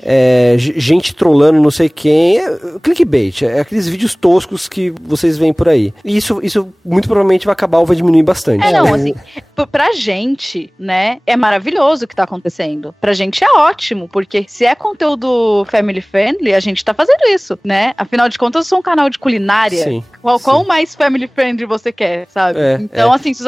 é, é, gente trollando não sei quem. É, clickbait, é aqueles vídeos toscos que vocês veem por aí. E isso, isso muito provavelmente vai acabar ou vai diminuir bastante. É, não, assim, p- pra gente, né, é maravilhoso o que tá acontecendo. Pra gente é ótimo, porque se é conteúdo family friendly, a gente tá fazendo isso, né? Afinal de contas, eu sou um canal de culinária. Sim. Qual, sim. qual mais family friendly você quer, sabe? É, então, é. assim, se os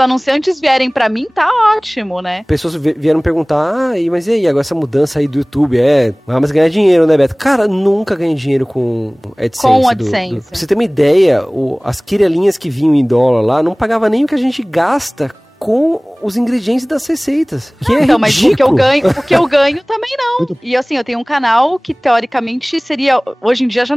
anunciantes vierem pra mim, tá ótimo, né? Pessoas vi- vieram perguntar, ah, e- mas e aí, agora essa mudança aí do YouTube é. Ah, mas ganhar dinheiro, né, Beto? Cara, nunca ganhei dinheiro com AdSense. Com do- AdSense. do- pra você ter uma ideia, o- as quirelinhas que vinham em dólar lá não pagava nem o que a gente gasta com os ingredientes das receitas. Que é então, mas o que eu ganho, o que eu ganho também não. E assim, eu tenho um canal que teoricamente seria. Hoje em dia já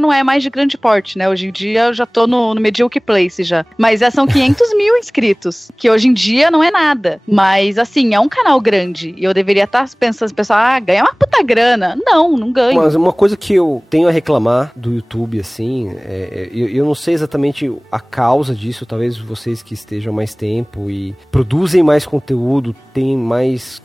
não é mais de grande porte, né? Hoje em dia eu já tô no, no Mediocre Place já. Mas é, são 500 mil inscritos, que hoje em dia não é nada. Mas assim, é um canal grande. E eu deveria estar pensando, pessoal, ah, ganha uma puta grana. Não, não ganho. Mas uma coisa que eu tenho a reclamar do YouTube, assim, é, é, eu, eu não sei exatamente a causa disso, talvez vocês que estejam mais tempo e produzem mais conteúdo, têm mais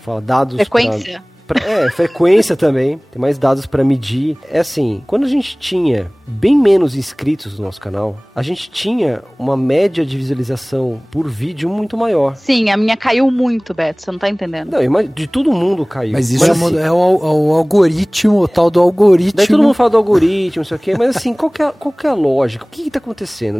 fala, dados. Frequência. pra- é, frequência também, tem mais dados pra medir. É assim, quando a gente tinha bem menos inscritos no nosso canal, a gente tinha uma média de visualização por vídeo muito maior. Sim, a minha caiu muito, Beto, você não tá entendendo. Não, de todo mundo caiu. Mas isso é, assim, é o, é o algoritmo, o tal do algoritmo. Daí todo mundo fala do algoritmo, não sei o quê, mas assim, qual que é, qual que é a lógica? O que está acontecendo?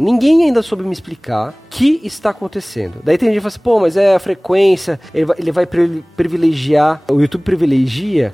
Ninguém ainda soube me explicar o que está acontecendo. Daí tem gente que fala assim, pô, mas é a frequência, ele vai, ele vai pri- privilegiar, o YouTube privilegia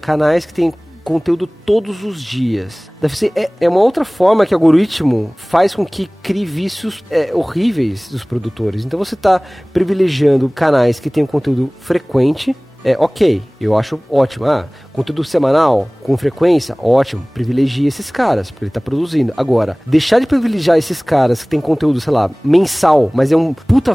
canais que tem conteúdo todos os dias. Deve ser, é, é uma outra forma que o algoritmo faz com que crie vícios é, horríveis dos produtores. Então você está privilegiando canais que têm um conteúdo frequente, é ok, eu acho ótimo. Ah, conteúdo semanal, com frequência, ótimo. Privilegia esses caras, porque ele tá produzindo. Agora, deixar de privilegiar esses caras que tem conteúdo, sei lá, mensal, mas é um puta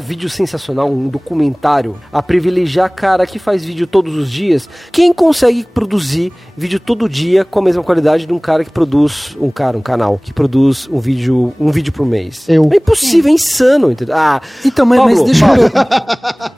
vídeo sensacional, um documentário, a privilegiar cara que faz vídeo todos os dias. Quem consegue produzir vídeo todo dia com a mesma qualidade de um cara que produz, um cara, um canal, que produz um vídeo, um vídeo por mês? Eu. É impossível, é insano, entendeu? Ah, Então, mas, mas Pablo, deixa eu,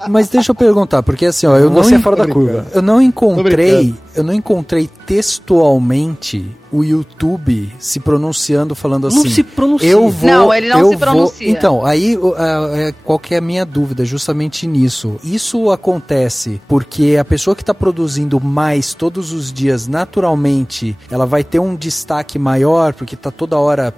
mas deixa eu perguntar, porque assim, ó, eu você não, é fora da curva. eu não encontrei, eu não encontrei textualmente o YouTube se pronunciando falando assim. Não se pronuncia. Eu vou, Não, ele não eu se pronuncia. Vou... Então, aí a- é, qual que é a minha dúvida? Justamente nisso. Isso acontece porque a pessoa que está produzindo mais todos os dias, naturalmente, ela vai ter um destaque maior, porque tá toda hora,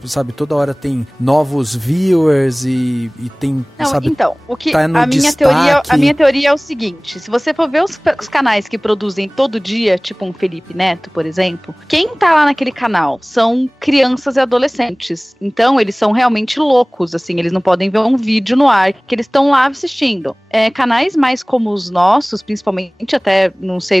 sabe, toda hora tem novos viewers e, e tem, Não, sabe, então, o que tá no a minha destaque. teoria, a minha teoria é o seguinte, se você for ver os, os canais que produzem todo dia, tipo um Felipe Neto, por exemplo, quem tá lá naquele canal são crianças e adolescentes. Então, eles são realmente loucos, assim, eles não podem ver um vídeo no ar que eles estão lá assistindo. É, canais mais como os nossos, principalmente até, não sei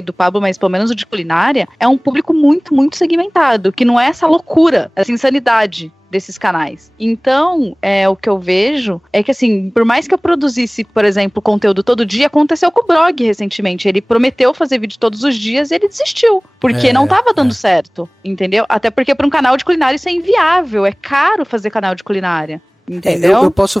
do Pablo, mas pelo menos o de culinária, é um público muito, muito segmentado, que não é essa loucura, essa insanidade desses canais. Então, é, o que eu vejo é que, assim, por mais que eu produzisse, por exemplo, conteúdo todo dia, aconteceu com o blog recentemente. Ele prometeu fazer vídeo todos os dias e ele desistiu. Porque É, não tava dando é. certo, entendeu? Até porque para um canal de culinária isso é inviável. É caro fazer canal de culinária. É, Entendeu? eu, eu posso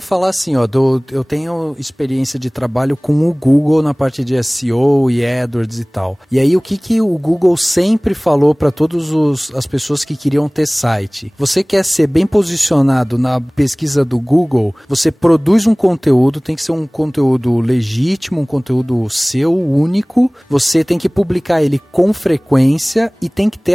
falar assim, ó, do- eu tenho experiência de trabalho com o Google na parte de SEO e AdWords e tal. E aí o que, que o Google sempre falou para todas as pessoas que queriam ter site? Você quer ser bem posicionado na pesquisa do Google, você produz um conteúdo, tem que ser um conteúdo legítimo, um conteúdo seu, único, você tem que publicar ele com frequência e tem que ter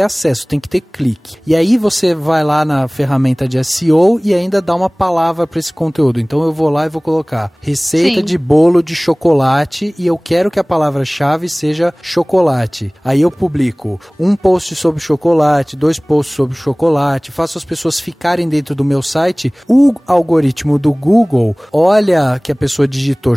acesso, tem que ter clique. E aí você vai lá na ferramenta de SEO e ainda dá uma palavra para esse conteúdo. Então eu vou lá e vou colocar receita Sim. de bolo de chocolate e eu quero que a palavra-chave seja chocolate. Aí eu publico um post sobre chocolate, dois posts sobre chocolate, faço as pessoas ficarem dentro do meu site. O algoritmo do Google olha que a pessoa digitou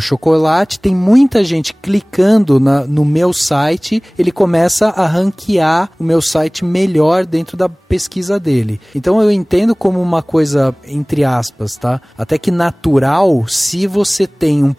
chocolate, tem muita gente clicando na- no meu site, ele começa a ranquear o meu site melhor dentro da pesquisa dele. Então eu entendo como uma coisa, entre aspas, tá? Até que natural, se você tem um,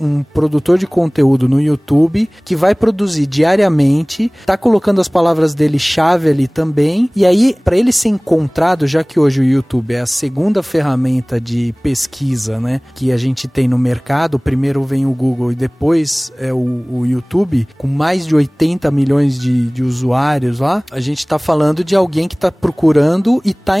um produtor de conteúdo no YouTube que vai produzir diariamente, tá colocando as palavras dele chave ali também, e aí para ele ser encontrado, já que hoje o YouTube é a segunda ferramenta de pesquisa, né, que a gente tem no mercado, primeiro vem o Google e depois é o, o YouTube, com mais de 80 milhões de, de usuários lá, a gente tá falando de alguém que tá procurando e tá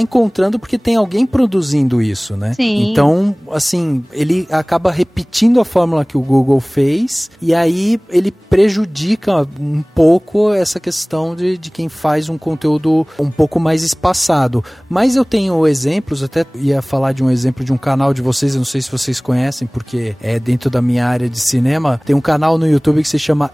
encontrando porque tem alguém produzindo isso, né? Sim. Então, assim, ele acaba repetindo a fórmula que o Google fez e aí ele prejudica um pouco essa questão de, de quem faz um conteúdo um pouco mais espaçado. Mas eu tenho exemplos, até ia falar de um exemplo de um canal de vocês, eu não sei se vocês conhecem, porque é dentro da minha área de cinema. Tem um canal no YouTube que se chama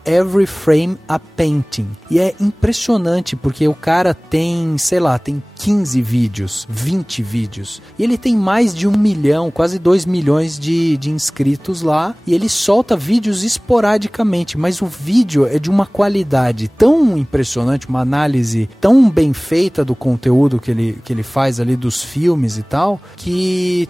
Every Frame a Painting. E é impressionante, porque o cara tem, sei lá, tem 15 vídeos, 20 vídeos. E ele tem mais de um milhão, quase 2 milhões de, de inscritos lá. E ele solta vídeos esporadicamente, mas o vídeo é de uma qualidade tão impressionante, uma análise tão bem feita do conteúdo que ele, que ele faz ali dos filmes e tal, que,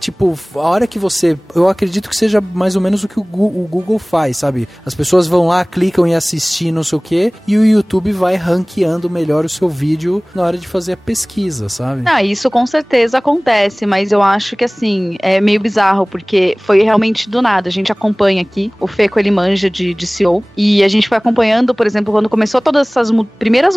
tipo, a hora que você. Eu acredito que seja mais ou menos o que o Google faz, sabe? As pessoas vão lá, clicam em assistir, não sei o que, e o YouTube vai ranqueando melhor o seu vídeo na hora de fazer a pesquisa, sabe? Ah, isso com certeza acontece, mas eu acho que assim, é meio bizarro, porque foi realmente do nada. A gente acompanha aqui, o Feco ele manja de, de SEO, e a gente foi acompanhando, por exemplo, quando começou todas essas mu- primeiras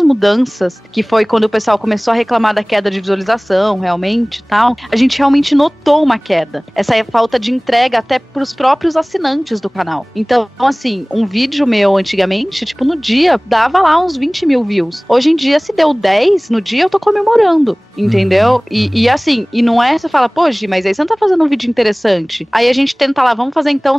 mudanças, que foi quando o pessoal começou a reclamar da queda de visualização, realmente e tal, a gente realmente notou uma queda. Essa é falta de entrega até pros próprios assinantes do canal. Então, assim, um vídeo meu antigamente, tipo, no dia, dava lá uns 20 mil views. Hoje em dia, se deu 10 no dia, eu tô comemorando. Entendeu? E, e assim, e não é você fala, pô, Gi, mas aí você não tá fazendo um vídeo interessante. Aí a gente tenta lá, vamos fazer então,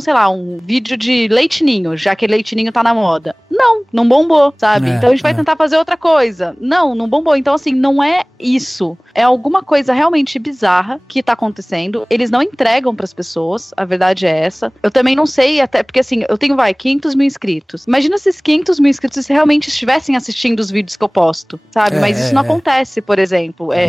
sei lá, um vídeo de leitinho, já que leitinho tá na moda. Não, não bombou, sabe? É, então a gente vai é. tentar fazer outra coisa. Não, não bombou. Então, assim, não é isso. É alguma coisa realmente bizarra que tá acontecendo. Eles não entregam pras pessoas, a verdade é essa. Eu também não sei, até porque assim, eu tenho, vai, 500 mil inscritos. Imagina se esses 500 mil inscritos realmente estivessem assistindo os vídeos que eu posto, sabe? É, Mas isso é, não é. acontece, por exemplo. É,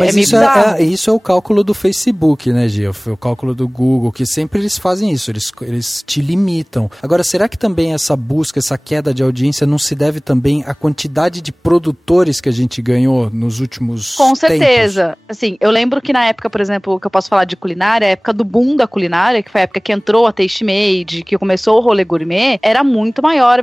Mas é isso, é, é- isso é o cálculo do Facebook, né, Gil? O cálculo do Google, que sempre eles fazem isso, eles, eles te limitam. Agora, será que também essa busca, essa queda de audiência não se deve também à quantidade de produtores que a gente ganhou nos últimos Com tempos? certeza. Assim, eu lembro que na época, por exemplo, que eu posso falar de culinária, a época do boom da culinária, que foi a época que entrou a Taste Made, que começou o rolê gourmet, era muito maior a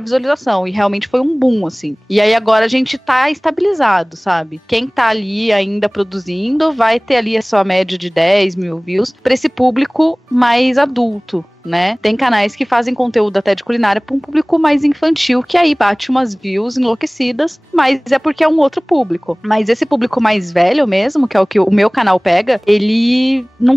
visualização. E realmente foi um boom, assim. E aí agora a gente tá estabilizado, sabe? Quem tá ali ainda produzindo vai ter ali a sua média de 10 mil views pra esse público mais adulto. Né? Tem canais que fazem conteúdo até de culinária para um público mais infantil, que aí bate umas views enlouquecidas, mas é porque é um outro público. Mas esse público mais velho mesmo, que é o que o meu canal pega, ele não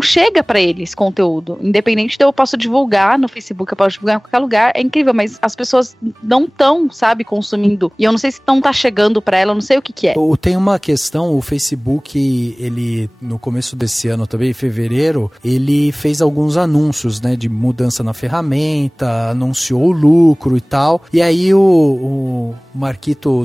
chega para ele esse conteúdo. Independente de eu posso divulgar no Facebook, eu posso divulgar em qualquer lugar, é incrível, mas as pessoas não estão, sabe, consumindo. E eu não sei se não tá chegando para ela, eu não sei o que que é. Tem uma questão, o Facebook, ele, no começo desse ano também, em fevereiro, ele fez alguns anúncios, né, de mudança na ferramenta, anunciou o lucro e tal. E aí o, o Marquito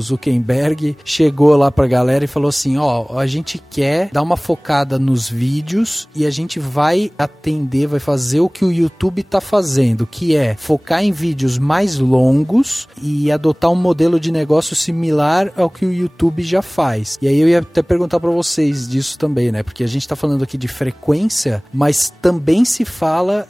Zuckerberg chegou lá pra galera e falou assim, ó, a gente quer dar uma focada nos vídeos e a gente vai atender, vai fazer o que o YouTube tá fazendo, que é focar em vídeos mais longos e adotar um modelo de negócio similar ao que o YouTube já faz. E aí eu ia até perguntar pra vocês disso também, né? Porque a gente tá falando aqui de frequência, mas também se fala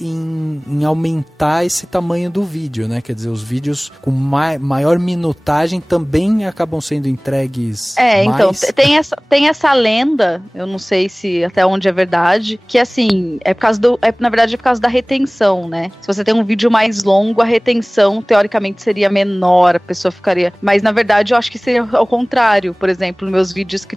em, em aumentar esse tamanho do vídeo, né? Quer dizer, os vídeos com mai- maior minutagem também acabam sendo entregues É, então, mais. te- tem essa, tem essa lenda, eu não sei se até onde é verdade, que assim, é por causa do. É, na verdade, é por causa da retenção, né? Se você tem um vídeo mais longo, a retenção, teoricamente, seria menor, a pessoa ficaria. Mas na verdade, eu acho que seria ao contrário. Por exemplo, meus vídeos que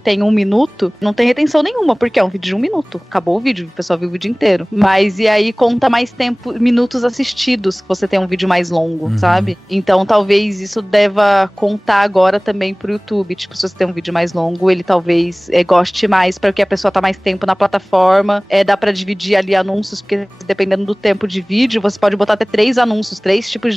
tem um minuto, não tem retenção nenhuma, porque é um vídeo de um minuto. Acabou o vídeo, o pessoal viu o vídeo inteiro. Mas e aí conta mais tempo, minutos assistidos, que você tem um vídeo mais longo, Uhum. sabe? Então talvez isso deva contar agora também pro YouTube. Tipo, se você tem um vídeo mais longo, ele talvez eh, goste mais, porque a pessoa tá mais tempo na plataforma. É, dá pra dividir ali anúncios, porque dependendo do tempo de vídeo, você pode botar até três anúncios, três tipos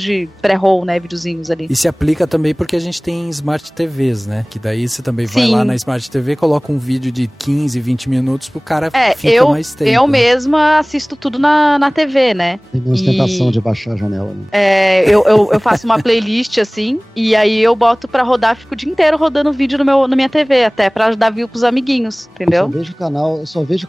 de pré-roll, né? Videozinhos ali. E se aplica também porque a gente tem Smart TVs, né? Que daí você também vai Sim. lá na Smart TV, coloca um vídeo de 15, 20 minutos pro cara É, fica eu, mais tempo. eu né? mesma assisto tudo na, na TV, né? Tem menos E- tentação de baixar a janela. Né? É, eu, eu, eu faço uma playlist assim, e aí eu boto pra rodar, fico o dia inteiro rodando vídeo no meu, na minha TV, até pra dar view pros amiguinhos, Eu entendeu? só vejo o canal, eu só vejo o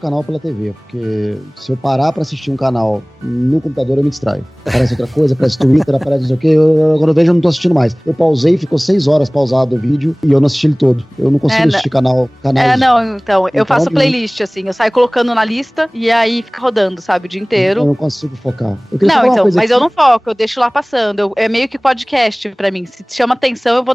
canal pela TV, porque se eu parar pra assistir um canal no computador, eu me distraio. Aparece outra coisa, aparece Twitter, aparece não sei o quê. Eu, eu- quando eu vejo, eu não tô assistindo mais. Eu pausei, ficou seis horas pausado o vídeo e eu não assisti ele todo. Eu não consigo É, né? assistir canal, canais. É, não, então, eu faço alguém- playlist, assim, eu saio colocando na lista e aí fica rodando, sabe, o dia Eu inteiro. não consigo focar. Não, uma então, mas aqui. eu não foco, eu deixo lá passando. eu- é meio que podcast pra mim. Se chama atenção, eu vou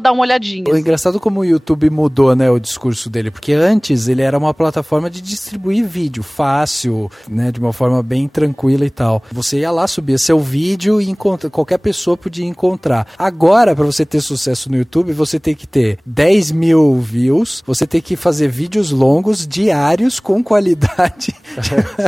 dar uma olhadinha. O engraçado é como o YouTube mudou, né, o discurso dele, porque antes ele era uma plataforma de distribuir vídeo fácil, né, de uma forma bem tranquila e tal. Você ia lá, subia seu vídeo e encontra, qualquer pessoa podia encontrar. Agora, para você ter sucesso no YouTube, você tem que ter 10 mil views, você tem que fazer vídeos longos, diários, com qualidade.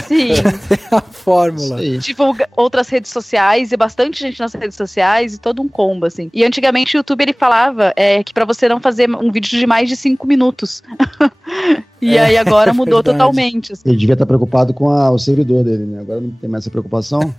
Sim. É a fórmula. Aí. divulga outras redes sociais e bastante gente nas redes sociais e todo um combo, assim. E antigamente o YouTube ele falava é, que pra você não fazer um vídeo de mais de cinco minutos. e É, aí agora mudou verdade. totalmente. assim. Ele devia estar preocupado com a- o servidor dele, né? Agora não tem mais essa preocupação.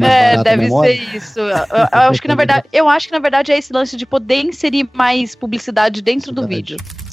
É, a deve ser isso. Eu, eu- acho que na verdade, eu acho que na verdade é esse lance de poder inserir mais publicidade dentro do Publicidade. vídeo.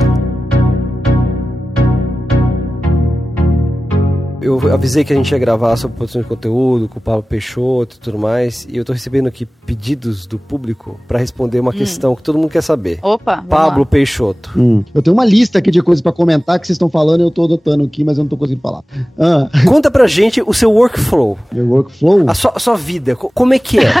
Eu avisei que a gente ia gravar sobre produção de conteúdo com o Pablo Peixoto e tudo mais, e eu tô recebendo aqui pedidos do público pra responder uma questão que todo mundo quer saber. Opa, Pablo lá. Peixoto. Hum. Eu tenho uma lista aqui de coisas pra comentar que vocês estão falando e eu tô adotando aqui, mas eu não tô conseguindo falar. Ah, Conta pra gente o seu workflow, meu workflow. a sua, a sua vida, co- como é que é?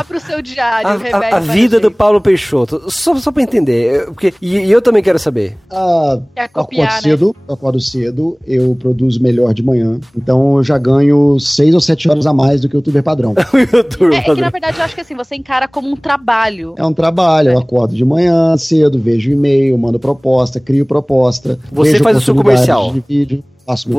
Abra o seu diário, A, revele a- a vida do. Paulo Peixoto. Só, só pra entender, eu- porque, e, e eu também quero saber. Ah, Quer eu acordo copiar, né? cedo, eu acordo cedo, eu produzo melhor de manhã, então eu já ganho seis ou sete horas a mais do que o youtuber padrão. O YouTube, É, é que na verdade eu acho que assim, você encara como um trabalho. É um trabalho, eu acordo de manhã cedo, vejo e-mail, mando proposta, crio proposta. Você vejo faz o seu comercial. De vídeo, faço meu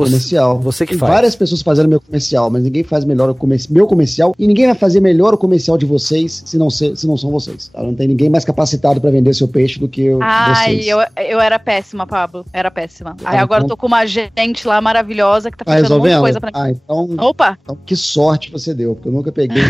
Você- comercial. você que Tem faz. várias pessoas fazendo meu comercial, mas ninguém faz melhor o comer meu comercial e ninguém vai fazer melhor o comercial de vocês se não, ser, se não são vocês. tá? Não tem ninguém mais capacitado pra vender seu peixe do que eu, Ai, vocês. eu, eu era péssima, Pablo. Era péssima. Aí Ah, agora eu então- tô com uma gente lá maravilhosa que tá Tá fazendo um monte de resolvendo? coisa pra mim. Ah, então, Opa! então que sorte você deu, porque eu nunca peguei.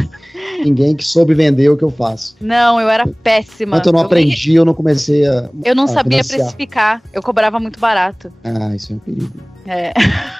ninguém que soube vender o que eu faço. Não, eu era péssima. Enquanto eu não Eu aprendi, eu não comecei a. Eu não a sabia financiar. precificar. Eu cobrava muito barato. Ah, isso é um perigo. É.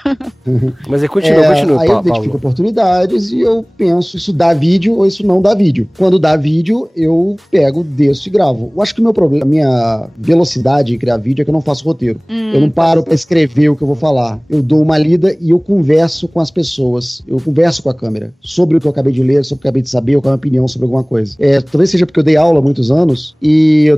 Mas aí continua, É, continua, aí eu identifico oportunidades e eu penso isso dá vídeo ou isso não dá vídeo. Quando dá vídeo, eu pego, desço e gravo. Eu acho que o meu problema, a minha velocidade em criar vídeo é que eu não faço roteiro. Hum, eu não paro pra escrever o que eu vou falar. Eu dou uma lida e eu converso com as pessoas. Eu converso com a câmera sobre o que eu acabei de ler, sobre o que eu acabei de saber, ou qual é a minha opinião sobre alguma coisa. É, talvez seja porque eu dei aula há muitos anos e eu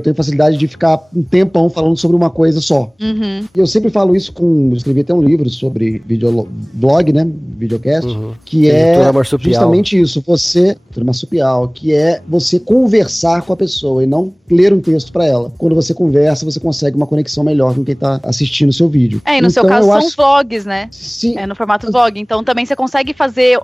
tenho facilidade de ficar um tempão falando sobre uma coisa só. Uhum. E eu sempre falo isso com. Eu escrevi até um livro sobre videoblog, né? Videocast, Uhum. que é Marsupial. justamente isso. Você. Marsupial, que é você conversar com a pessoa e não ler um texto pra ela. Quando você conversa, você consegue uma conexão melhor com quem tá assistindo o seu vídeo. É, e no seu Então, caso eu são acho- vlogs, né? Sim, É no formato vlog. Então também você consegue fazer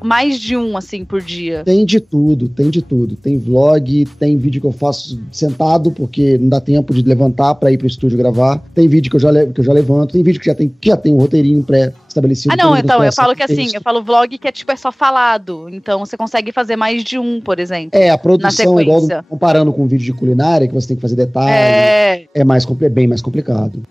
mais de um, assim, por dia. Tem de tudo, tem de tudo. Tem vlog, tem vídeo que eu faço sentado, porque não dá tempo de levantar pra ir pro estúdio gravar. Tem vídeo que eu já, le- que eu já levanto, tem vídeo que já tem, que já tem um roteirinho pré-estabelecido. Ah, não, então, eu falo que assim, eu falo vlog que é tipo, é só falado. Então você consegue fazer mais de um, por exemplo. É, a produção, igual comparando com um vídeo de culinária, que você tem que fazer detalhes, é, É, mais, é bem mais complicado.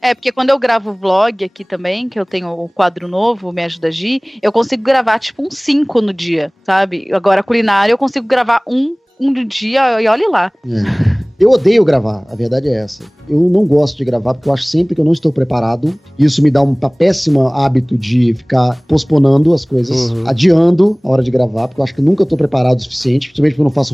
é, porque quando eu gravo vlog aqui também, que eu tenho o quadro novo, Me Ajuda Gi, eu consigo gravar tipo uns cinco no dia, sabe? Agora, culinária, eu consigo gravar um, um do dia e olhe lá. É. Eu odeio gravar, a verdade é essa. Eu não gosto de gravar porque eu acho sempre que eu não estou preparado. Isso me dá um péssimo hábito de ficar posponando as coisas, Uhum. adiando a hora de gravar, porque eu acho que eu nunca estou preparado o suficiente. Principalmente porque eu não faço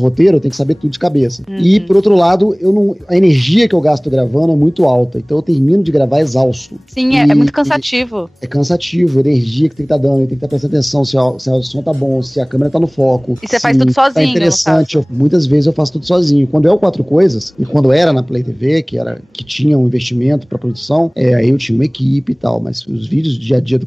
roteiro, eu tenho que saber tudo de cabeça. Uhum. E, por outro lado, eu não, a energia que eu gasto gravando é muito alta. Então eu termino de gravar exausto. Sim, é, E- é muito cansativo. É cansativo, a energia que tem que estar dando, tem que estar prestando atenção se, o- se o som tá bom, se a câmera tá no foco. E você faz tudo Tá sozinho, no interessante. Eu- muitas vezes eu faço tudo sozinho. Quando é o Quatro Coisas, e quando era na Play TV, que, era, que tinha um investimento para produção, é, aí eu tinha uma equipe e tal. Mas os vídeos do dia a dia do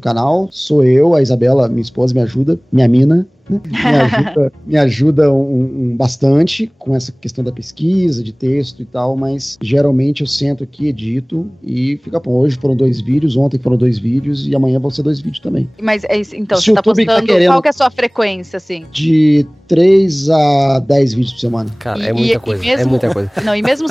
canal, sou eu, a Isabela, minha esposa, me ajuda, minha mina. né? Me ajuda, me ajuda um, um bastante com essa questão da pesquisa, de texto e tal, mas geralmente eu sento aqui, edito e fica bom. Hoje foram dois vídeos, ontem foram dois vídeos e amanhã vão ser dois vídeos também. Mas é isso, então, Se você tá YouTube tá postando. querendo- Qual que é a sua frequência, assim? De 3 a 10 vídeos por semana. Cara, E- é e- muita e coisa. É mesmo- muita coisa. Não, e mesmo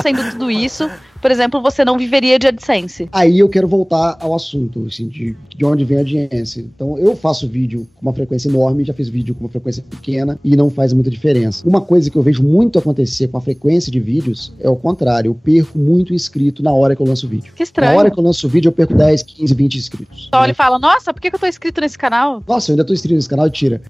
sendo tudo isso, por exemplo, você não viveria de AdSense. Aí eu quero voltar ao assunto, assim, de, de onde vem a audiência. Então, eu faço vídeo com uma frequência enorme, já fiz vídeo com uma frequência pequena e não faz muita diferença. Uma coisa que eu vejo muito acontecer com a frequência de vídeos é o contrário. Eu perco muito inscrito na hora que eu lanço o vídeo. Que Na estranho. hora que eu lanço o vídeo, eu perco 10, 15, 20 inscritos. Só ele fala, nossa, por que, que eu tô inscrito nesse canal? Nossa, eu ainda tô inscrito nesse canal e tira.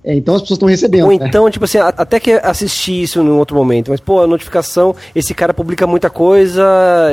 É, então as pessoas estão recebendo. Ou né? então, tipo assim, até que assistir isso num outro momento, mas, pô, a notificação, esse cara publica muita coisa,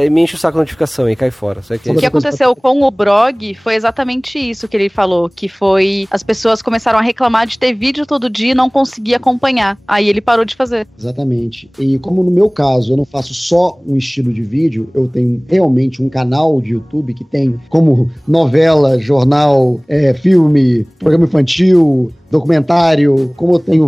e me enche o saco a notificação e cai fora. Sabe O que aconteceu com o Brog foi exatamente isso que ele falou, que foi as pessoas começaram a reclamar de ter vídeo todo dia e não conseguir acompanhar. Aí ele parou de fazer. Exatamente. E como no meu caso eu não faço só um estilo de vídeo, eu tenho realmente um canal de YouTube que tem como novela, jornal, é, filme, programa infantil, documentário, como eu tenho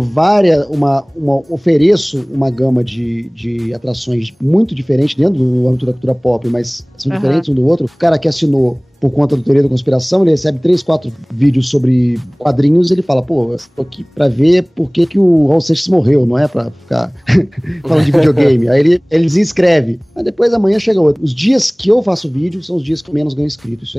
várias, uma, uma ofereço uma gama de, de atrações muito diferentes dentro do âmbito da cultura pop, mas são Aham. diferentes um do outro. O cara que assinou por conta do Teoria da Conspiração, ele recebe três, quatro vídeos sobre quadrinhos ele fala, pô, tô aqui pra ver por que, que o Raul Seixas morreu, não é pra ficar falando de videogame. Aí ele, ele desinscreve. Mas depois amanhã chega outro. Os dias que eu faço vídeo são os dias que eu menos ganho inscrito. Isso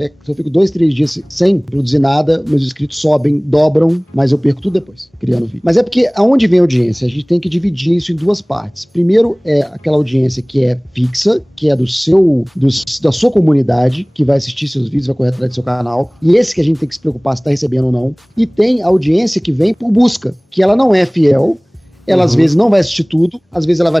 é, se eu fico dois, três dias sem produzir nada, meus inscritos sobem, dobram, mas eu perco tudo depois, criando vídeo. Mas é porque aonde vem a audiência? A gente tem que dividir isso em duas partes. Primeiro é aquela audiência que é fixa, que é do seu, do, da sua comunidade, que vai assistir seus vídeos, vai correr atrás do seu canal. E esse que a gente tem que se preocupar se está recebendo ou não. E tem a audiência que vem por busca, que ela não é fiel. Ela às Uhum. vezes não vai assistir tudo, às vezes ela vai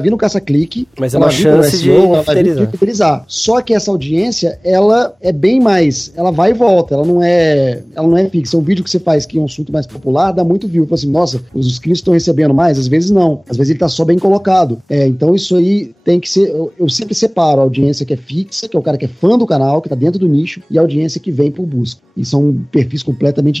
vir no caça-clique, Mas é ela uma chance de SEO, ela vai vir fidelizar. Só que essa audiência, ela é bem mais, ela vai e volta, ela não é, ela não é fixa. Um vídeo que você faz que é um assunto mais popular, dá muito view. Assim, nossa, os inscritos estão recebendo mais, às vezes não. Às vezes ele tá só bem colocado. É, então isso aí tem que ser, eu, eu sempre separo a audiência que é fixa, que é o cara que é fã do canal, que tá dentro do nicho, e a audiência que vem por busca. E são perfis completamente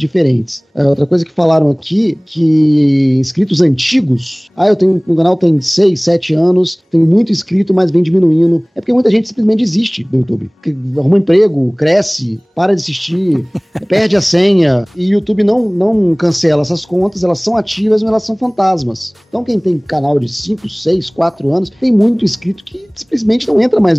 diferentes. É, outra coisa que falaram aqui, que inscritos antigos Ah, eu tenho um canal tem 6, 7 anos, tenho muito inscrito, mas vem diminuindo. É porque muita gente simplesmente desiste do YouTube. Arruma um emprego, cresce, para de assistir, perde a senha. E o YouTube não, não cancela essas contas, elas são ativas, mas elas são fantasmas. Então quem tem canal de 5, 6, 4 anos, tem muito inscrito que simplesmente não entra mais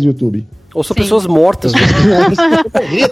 no YouTube. Ou são Sim. pessoas mortas. né?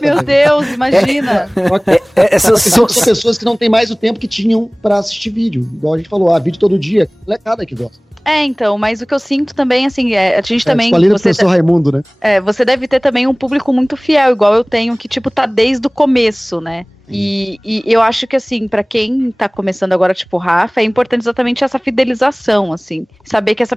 Meu Deus, imagina. É, é, essas São, são, pessoas que não têm mais o tempo que tinham pra assistir vídeo. Igual a gente falou, ah, vídeo todo dia. Molecada que gosta. É, então, mas o que eu sinto também, assim, é, a gente também. Tipo, você, professor Raimundo, né? é, você deve ter também um público muito fiel, igual eu tenho, que, tipo, tá desde o começo, né? E, e eu acho que, assim, pra quem tá começando agora, tipo, Rafa, é importante exatamente essa fidelização, assim. Saber que essa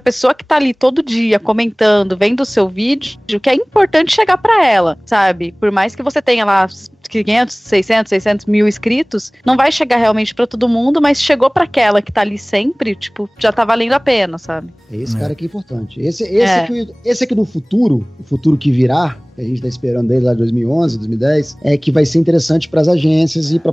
pessoa que tá ali todo dia comentando, vendo o seu vídeo, que é importante chegar pra ela, sabe? Por mais que você tenha lá 500, 600, 600 mil inscritos, não vai chegar realmente pra todo mundo, mas chegou pra aquela que tá ali sempre, tipo, já tá valendo a pena, sabe? É esse É. cara que é importante. Esse, esse, É. aqui, esse aqui no futuro, o futuro que virá, que a gente tá esperando desde lá de 2011, 2010, é que vai ser interessante para as agências e para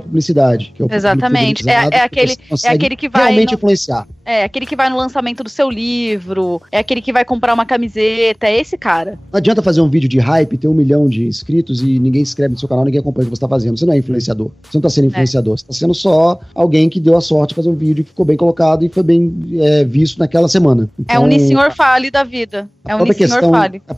publicidade. Que é o Exatamente. É- é que aquele- consegue aquele que vai realmente no- influenciar. É, aquele que vai no lançamento do seu livro, é aquele que vai comprar uma camiseta, é esse cara. Não adianta fazer um vídeo de hype, ter um milhão de inscritos e ninguém se inscreve no seu canal, ninguém acompanha o que você tá fazendo. Você não é influenciador. Você não tá sendo influenciador. Você tá sendo só alguém que deu a sorte de fazer um vídeo que ficou bem colocado e foi bem é, visto naquela semana. É Então, um Nissenhor Fale da vida. a É um própria Nissenhor Fale. a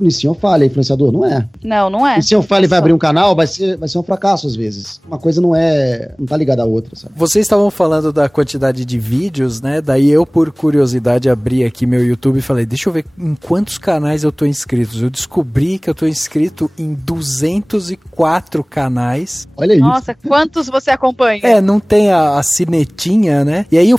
Nissenhor Fale, é influenciador? Não é. Não, não é. E se eu fale vai Só. abrir um canal, vai ser, vai ser um fracasso às vezes. Uma coisa não é. não tá ligada à outra, sabe? Vocês estavam falando da quantidade de vídeos, né? Daí eu, por curiosidade, abri aqui meu YouTube e falei, deixa eu ver em quantos canais eu tô inscrito. Eu descobri que eu tô inscrito em 204 canais. Olha isso. Nossa, quantos você acompanha? É, não tem a, a sinetinha, né? E aí eu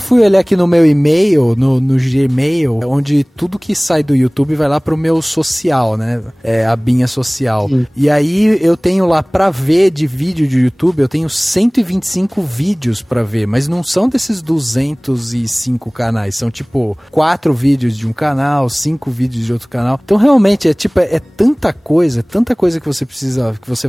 fui olhar aqui no meu e-mail, no, no Gmail, onde tudo que sai do YouTube vai lá pro meu social, né? É, a binha social. Sim. E aí eu tenho lá pra ver de vídeo de YouTube, eu tenho 125 vídeos pra ver, mas não são desses 205 canais, são tipo quatro vídeos de um canal, cinco vídeos de outro canal. Então realmente é tipo é, é tanta coisa, é tanta coisa que você precisa, que você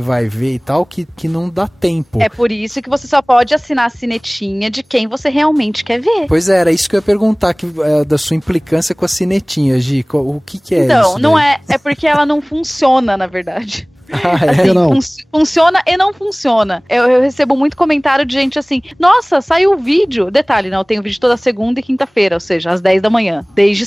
vai ver e tal, que, que não dá tempo. É por isso que você só pode assinar a sinetinha de quem você realmente quer ver. Pois é, era isso que eu ia perguntar, que, é, da sua implicância com a cinetinha, Gi. qual- O que, que é então, isso? não daí? é. É porque ela não funciona, na verdade. Ah, é? Assim, não. Fun- funciona e não funciona. Eu, eu recebo muito comentário de gente assim: Nossa, saiu o vídeo. Detalhe, né? Eu tenho vídeo toda segunda e quinta-feira, ou seja, às 10 da manhã, desde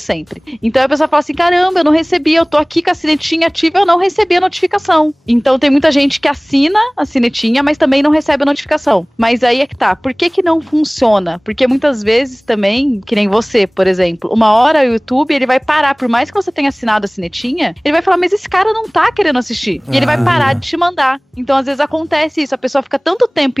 sempre. Então a pessoa fala assim: Caramba, eu não recebi, eu tô aqui com a sinetinha ativa, eu não recebi a notificação. Então tem muita gente que assina a sinetinha, mas também não recebe a notificação. Mas aí é que tá. Por que que não funciona? Porque muitas vezes também, que nem você, por exemplo, uma hora o YouTube ele vai parar, por mais que você tenha assinado a sinetinha, ele vai falar: Mas esse cara não tá querendo assistir. E ele vai Ah. parar de te mandar. Então, às vezes acontece isso. A pessoa fica tanto tempo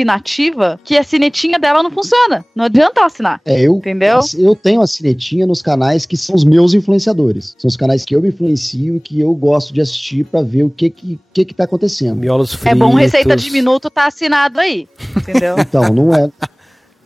inativa que a sinetinha dela não funciona. Não adianta ela assinar. É, eu, Entendeu? eu tenho a sinetinha nos canais que são os meus influenciadores. São os canais que eu me influencio e que eu gosto de assistir pra ver o que que, que, que tá acontecendo. Miolos fritos. É bom receita de minuto tá assinado aí. Entendeu? Então, não é.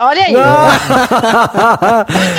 Olha aí.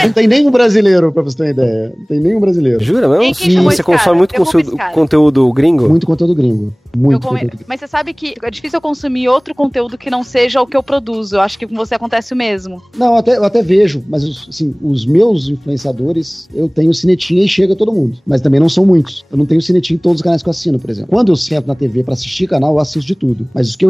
Não tem nenhum brasileiro, pra você ter uma ideia. Não tem nenhum brasileiro. Jura mesmo? que chamou Você consome cara? muito conteúdo, conteúdo gringo? Muito conteúdo gringo. Muito come- conteúdo gringo. Mas você sabe que é difícil eu consumir outro conteúdo que não seja o que eu produzo. Eu acho que com você acontece o mesmo. Não, eu até, eu até vejo, mas os- assim, os meus influenciadores, eu tenho cinetinha e chega todo mundo. Mas também não são muitos. Eu não tenho cinetinha em todos os canais que eu assino, por exemplo. Quando eu sento na TV pra assistir canal, eu assisto de tudo. Mas os que eu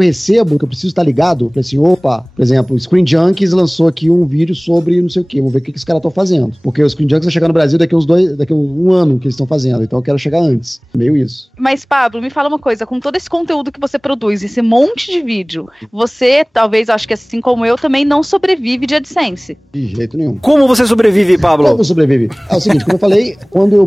recebo, que eu preciso estar ligado, eu falei assim, opa, por exemplo, o Screen Junkies lançou aqui um vídeo sobre não sei o que, vamos ver o que, que os caras estão fazendo. Porque o Screen Junkies vai chegar no Brasil daqui a uns dois, daqui um ano que eles estão fazendo. Então eu quero chegar antes. Meio isso. Mas, Pablo, me fala uma coisa: com todo esse conteúdo que você produz, esse monte de vídeo, você, talvez, acho que assim como eu, também não sobrevive de AdSense. De jeito nenhum. Como você sobrevive, Pablo? Como sobrevive? É o seguinte, como eu falei, quando eu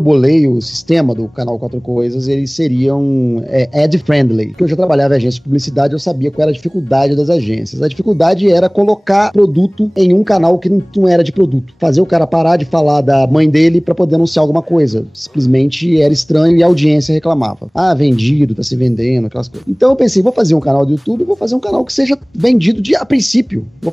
bolei o sistema do canal Quatro Coisas, eles seriam é, ad-friendly. Porque eu já trabalhava em agência de publicidade, eu sabia qual era a dificuldade das agências. A dificuldade era colocar produto em um canal que não, era de produto. Fazer o cara parar de falar da mãe dele para poder anunciar alguma coisa. Simplesmente era estranho e a audiência reclamava. Ah, vendido, tá se vendendo, aquelas coisas. Então eu pensei, vou fazer um canal do YouTube, vou fazer um canal que seja vendido de a princípio. Vou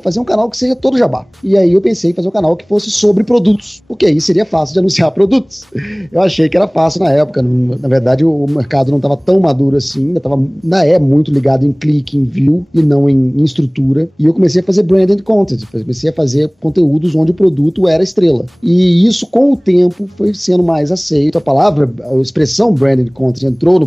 fazer um canal que seja todo jabá. E aí eu pensei em fazer um canal que fosse sobre produtos. Porque aí seria fácil de anunciar produtos. Eu achei que era fácil na época. Na verdade, o mercado não estava tão maduro assim. Ainda, tava, ainda é muito ligado em clique, em view e não em, em estrutura. E eu comecei a fazer branded content. Comecei a fazer conteúdos onde o produto era estrela. E isso, com o tempo, foi sendo mais aceito. A palavra, a expressão branded content entrou no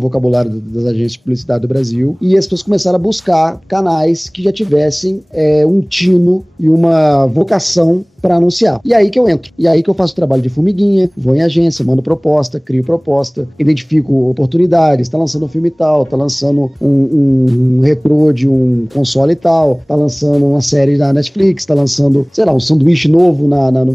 vocabulário das agências de publicidade do Brasil e as pessoas começaram a buscar canais que já tivessem é, um tino e uma vocação para anunciar. E aí que eu entro. E aí que eu faço o trabalho de formiguinha, vou em agência, mando proposta, crio proposta, identifico oportunidades, tá lançando um filme tal, tá lançando um, um, um retrô de um console tal, tá lançando uma série na Netflix, tá lançando, sei lá, um sanduíche novo na, na no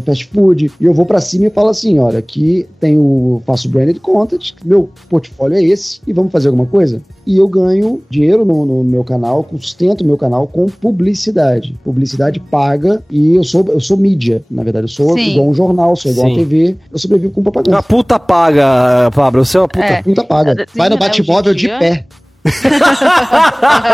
fast food, e eu vou para cima e falo assim, olha, aqui tem o faço branded content, meu portfólio é esse, e vamos fazer alguma coisa? E eu ganho dinheiro no, no meu canal, sustento o meu canal com publicidade. Publicidade paga e eu sou, eu sou mídia, na verdade. Eu sou Sim. igual um jornal, sou igual Sim. a TV, eu sobrevivo com propaganda. Uma puta paga, Pablo. Você é uma puta. É. Puta paga. Sim, Vai no né, Batmóvel de pé.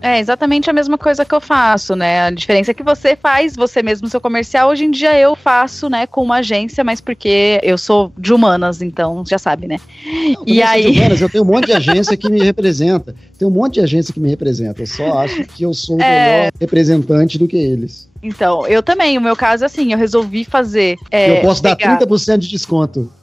É exatamente a mesma coisa que eu faço, né? A diferença é que você faz você mesmo seu comercial. Hoje em dia eu faço, né, com uma agência, mas porque eu sou de humanas, então já sabe, né? Eu E aí? de humanas, eu tenho um monte de agência que me representa. Tem um monte de agência que me representa. Eu só acho que eu sou o É. melhor representante do que eles. Então, eu também, o meu caso é assim, eu resolvi fazer. é, eu posso dar pegar- 30% de desconto.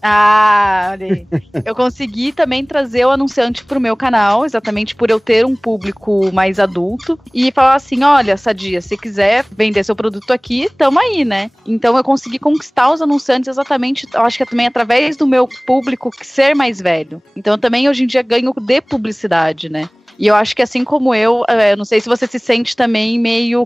Ah, olha aí. eu consegui também trazer o anunciante pro meu canal, exatamente por eu ter um público mais adulto, e falar assim: olha, Sadia, se quiser vender seu produto aqui, tamo aí, né? Então eu consegui conquistar os anunciantes exatamente, eu acho que é também através do meu público ser mais velho. Então eu também hoje em dia ganho de publicidade, né? E eu acho que assim como eu, é, eu não sei se você se sente também meio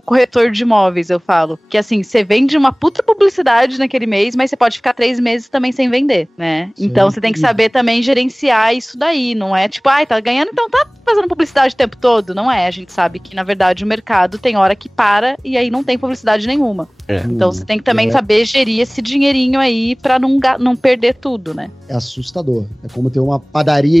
corretor de imóveis, eu falo. Que assim, você vende uma puta publicidade naquele mês, mas você pode ficar três meses também sem vender, né? Sim. Então você tem que saber também gerenciar isso daí. Não é tipo, ai, tá ganhando, então tá fazendo publicidade o tempo todo. Não é. A gente sabe que, na verdade, o mercado tem hora que para e aí não tem publicidade nenhuma. É. Então você tem que também é, saber gerir esse dinheirinho aí pra não, não perder tudo, né? É assustador. É como ter uma padaria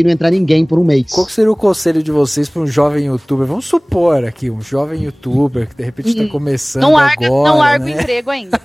e não entrar ninguém por um mês. Qual seria o conselho de vocês para um jovem youtuber? Vamos supor aqui, um jovem youtuber que de repente está Hum, começando Não larga, agora, não larga o né? emprego ainda.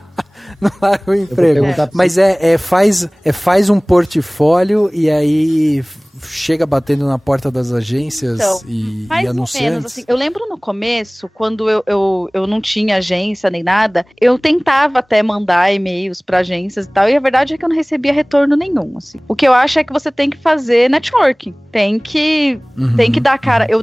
não larga o emprego. pra Mas é, é, faz, é faz um portfólio e aí chega batendo na porta das agências Então, e, Mais e ou anunciantes. menos, assim. Eu lembro no começo, quando eu, eu, eu não tinha agência nem nada, eu tentava até mandar e-mails pra agências e tal, e a verdade é que eu não recebia retorno nenhum, assim. O que eu acho é que você tem que fazer networking. Tem que, Uhum. tem que dar cara. Eu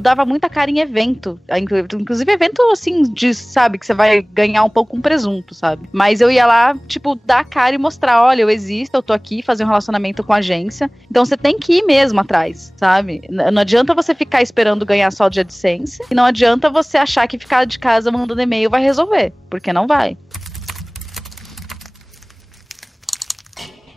dava muita cara em evento. inclu- Inclusive evento, assim, de, sabe, que você vai ganhar um pouco com presunto, sabe? Mas eu ia lá, tipo, dar cara e mostrar, olha, eu existo, eu tô aqui, fazer um relacionamento com a agência. Então você tem que ir mesmo atrás, sabe? N- Não adianta você ficar esperando ganhar só de AdSense. E não adianta você achar que ficar de casa mandando e-mail vai resolver. Porque não vai.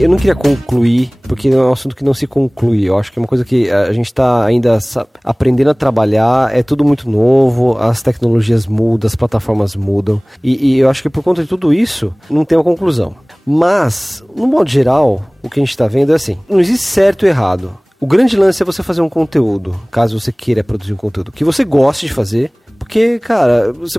Eu não queria concluir, porque é um assunto que não se conclui. Eu acho que é uma coisa que a gente está ainda aprendendo a trabalhar, é tudo muito novo, as tecnologias mudam, as plataformas mudam. E, e eu acho que por conta de tudo isso, não tem uma conclusão. Mas, no modo geral, o que a gente está vendo é assim: não existe certo e errado. O grande lance é você fazer um conteúdo, caso você queira produzir um conteúdo que você goste de fazer, porque, cara, você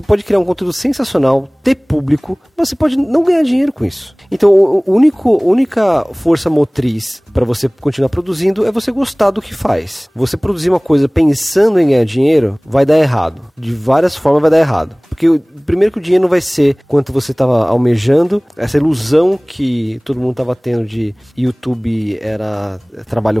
pode criar um conteúdo sensacional, ter público, mas você pode não ganhar dinheiro com isso. Então, a única força motriz para você continuar produzindo é você gostar do que faz. Você produzir uma coisa pensando em ganhar dinheiro vai dar errado. De várias formas vai dar errado. Porque, primeiro, que o dinheiro não vai ser quanto você estava almejando, essa ilusão que todo mundo estava tendo de YouTube era trabalho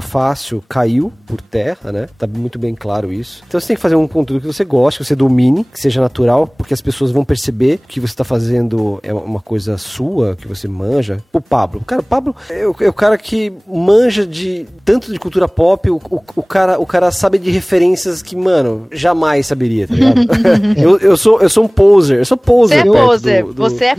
fácil caiu por terra, né? Tá muito bem claro isso. Então você tem que fazer um conteúdo que você goste, que você domine, que seja natural, porque as pessoas vão perceber que você está fazendo é uma coisa sua, que você manja. O Pablo, cara, o Pablo é o, é o cara que manja de tanto de cultura pop, o, o, o cara, o cara sabe de referências que, mano, jamais saberia, tá ligado? eu, eu, sou, eu sou um poser, eu sou poser. Você é poser, do- do- você é E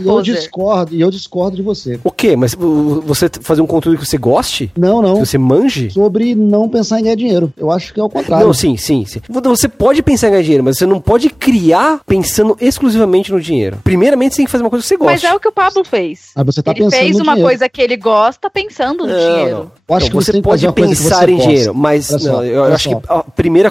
eu poser. discordo, e eu discordo de você. O quê? Mas você fazer um conteúdo que você goste? Não, não. Que você manje? Sobre não pensar em ganhar dinheiro. Eu acho que é o contrário. Não, sim, sim, sim. Você pode pensar em ganhar dinheiro, mas você não pode criar pensando exclusivamente no dinheiro. Primeiramente, você tem que fazer uma coisa que você gosta. Mas é o que o Pablo fez. Aí você tá ele pensando fez no uma dinheiro. coisa que ele gosta pensando no dinheiro. Eu acho Então, que você que pode pensar você em dinheiro, mas só, não, eu acho só. que a primeira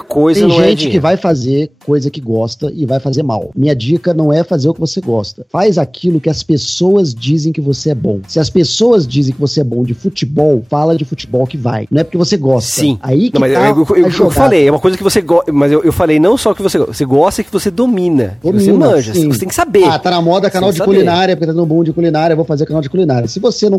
coisa Tem não é gente dinheiro. que vai fazer coisa que gosta e vai fazer mal. Minha dica não é fazer o que você gosta. Faz aquilo que as pessoas dizem que você é bom. Se as pessoas dizem que você é bom de futebol, fala de futebol que vai. Não é porque você gosta. Sim. Aí que Não, mas tá eu, eu- a eu jogada. falei, é uma coisa que você gosta. Mas eu, eu falei não só que você gosta, você gosta e que você domina. que você Domina, manja. sim. Você tem que saber. Ah, tá na moda canal de saber. culinária, porque tá no boom de culinária, eu vou fazer canal de culinária. Se você não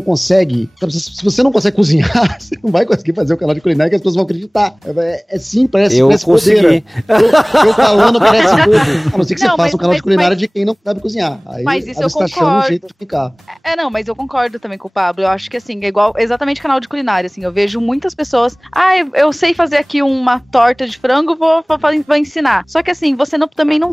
consegue, se você não consegue cozinhar, você não vai conseguir fazer o canal de culinária que as pessoas vão acreditar. É, é sim, parece, Eu parece consegui. Eu, eu falando parece bobo. A não ser que Não, você faça mas- um canal de mas- culinária mas- de quem não sabe cozinhar. Aí, Mas isso aí eu você tá achando um concordo. jeito de ficar. É, não, mas eu concordo também com o Pablo. Eu acho que assim, é igual exatamente canal de culinária, assim. Eu vejo muitas pessoas, ah, eu, eu sei fazer aqui uma torta de frango, vou, vou, vou ensinar. Só que assim, você não- também não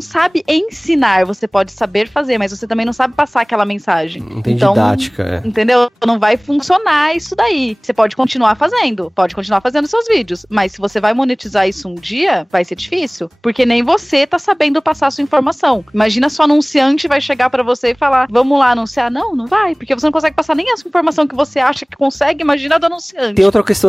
sabe ensinar. Você pode saber fazer, mas você também não sabe passar aquela mensagem. Não tem Então, didática, é. Entendeu? Não vai funcionar isso daí. Você pode continuar fazendo, pode continuar fazendo seus vídeos, mas se você vai monetizar isso um dia, vai ser difícil, porque nem você tá sabendo passar sua informação. Imagina se o anunciante vai chegar pra você e falar: "Vamos lá anunciar". Não, não vai, porque você não consegue passar nem a sua informação que você acha que consegue, imagina do anunciante. Tem outra questão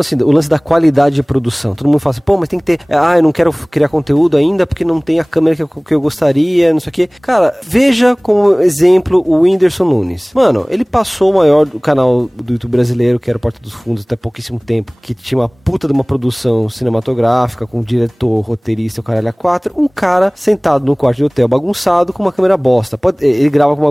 assim, o lance da qualidade de produção. Todo mundo fala assim, pô, mas tem que ter. Ah, eu não quero criar conteúdo ainda porque não tem a câmera que eu, que eu gostaria, não sei o quê. Cara, veja como exemplo o Whindersson Nunes. Mano, ele passou o maior do canal do YouTube brasileiro, que era o Porta dos Fundos, até pouquíssimo tempo, que tinha uma puta de uma produção cinematográfica, com diretor, roteirista, o caralho a quatro. Um cara sentado no quarto de hotel bagunçado com uma câmera bosta. Pode, ele grava com uma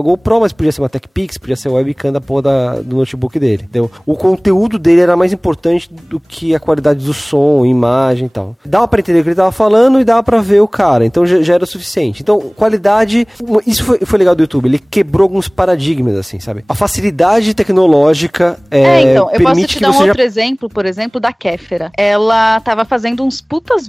GoPro, mas podia ser uma TechPix, podia ser webcam da porra da- do notebook dele. Entendeu? O conteúdo dele era mais importante do que a qualidade do som, imagem e tal. Dava pra entender o que ele tava falando e dava pra ver o cara. Então já, já era o suficiente. Então, qualidade. Isso foi, foi legal do YouTube. Ele quebrou alguns paradigmas, assim, sabe? A facilidade tecnológica é, É, então, permite te que um você já outro exemplo, por exemplo, da Kéfera. Ela tava fazendo uns putas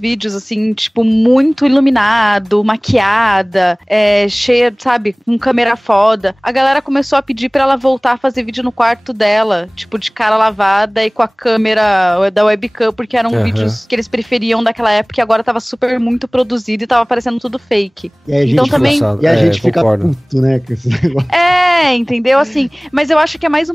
vídeos, assim, tipo, muito iluminado, maquiada, é, cheia, sabe, com câmera foda. A galera começou a pedir pra ela voltar a fazer vídeo no quarto dela, tipo, de cara lavada e com a câmera da webcam, porque eram Aham. vídeos que eles preferiam daquela época e agora tava super muito produzido e tava parecendo tudo fake. E aí a gente, Então também- Forçado. e a É, gente fica concordo. puto, né? Com esse negócio. É, entendeu? Assim, mas eu acho que é mais um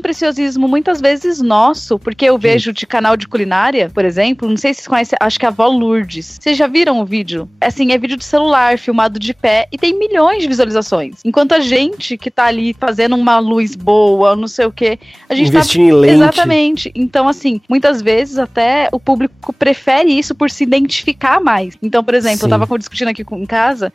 preciosismo muitas vezes nosso, porque eu vejo de canal de culinária, por exemplo, não sei se vocês conhecem, acho que é a avó Lourdes. Vocês já viram o vídeo? Assim, é vídeo de celular, filmado de pé, e tem milhões de visualizações. Enquanto a gente que tá ali fazendo uma luz boa, não sei o quê, a gente tá em lente. Exatamente. Então, assim, muitas vezes até o público prefere isso por se identificar mais. Então, por exemplo, Sim. eu tava discutindo aqui com- em casa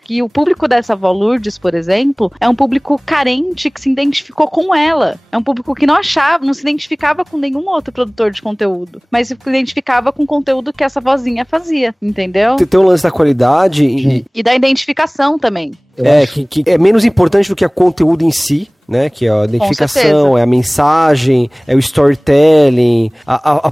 que o público dessa avó Lourdes, por exemplo, é um público carente que se identificou com ela. É um público que não achava, não se identificava com nenhum outro produtor de conteúdo, mas se identificava com o conteúdo que essa vozinha fazia, entendeu? Tem, tem um lance da qualidade e, E da identificação também. Eu é, que, que é menos importante do que o conteúdo em si, né? Que é a identificação, é a mensagem, é o storytelling, a, a, a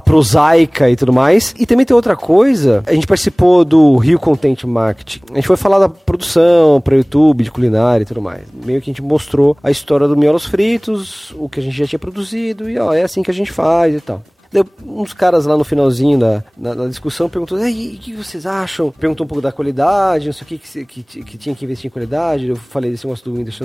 prosaica e tudo mais. E também tem outra coisa, a gente participou do Rio Content Marketing. A gente foi falar da produção para YouTube, de culinária e tudo mais. Meio que a gente mostrou a história do miolos fritos, o que a gente já tinha produzido, e ó, é assim que a gente faz e tal. Daí, uns caras lá no finalzinho da, na, discussão perguntou: e o que vocês acham? Perguntou um pouco da qualidade, não sei o que, que, que, que tinha que investir em qualidade. Eu falei desse negócio do Whindersson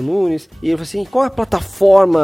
Nunes. E ele falou assim: qual é a plataforma?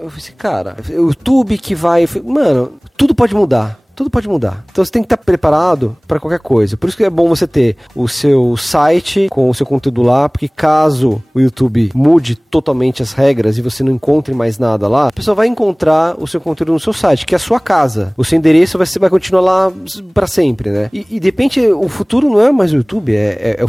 Eu falei assim: cara, o YouTube que vai. Falei, Mano, tudo pode mudar. Tudo pode mudar. Então você tem que estar preparado para qualquer coisa. Por isso que é bom você ter o seu site com o seu conteúdo lá, porque caso o YouTube mude totalmente as regras e você não encontre mais nada lá, a pessoa vai encontrar o seu conteúdo no seu site, que é a sua casa. O seu endereço vai, vai continuar lá para sempre, né? E, e de repente o futuro não é mais o YouTube, é, é- é o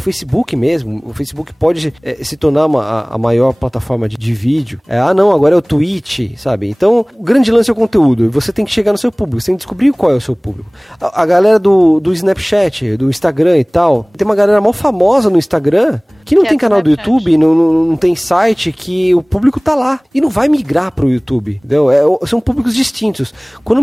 Facebook mesmo. O Facebook pode é, se tornar uma, a, a maior plataforma de, de vídeo. É, ah, não, agora é o Twitch, sabe? Então, o grande lance é o conteúdo. Você tem que chegar no seu público, você tem que descobrir qual é o seu público. A, a galera do, do Snapchat, do Instagram e tal, tem uma galera mal famosa no Instagram que não Que é tem canal do. YouTube, não, não, não tem site que o público tá lá e não vai migrar pro YouTube, entendeu? É, são públicos distintos. Quando o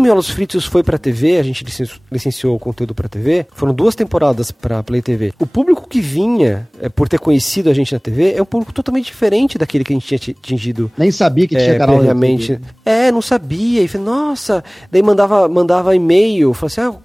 Miolos Fritos foi pra TV, a gente licenci- licenciou o conteúdo pra TV, foram duas temporadas pra Play TV. O público que vinha, é, por ter conhecido a gente na TV, é um público totalmente diferente daquele que a gente tinha ti- atingido Nem sabia que tinha é, canal previamente. É, não sabia. E falei, nossa. Daí mandava, mandava e-mail. Falei assim, ah,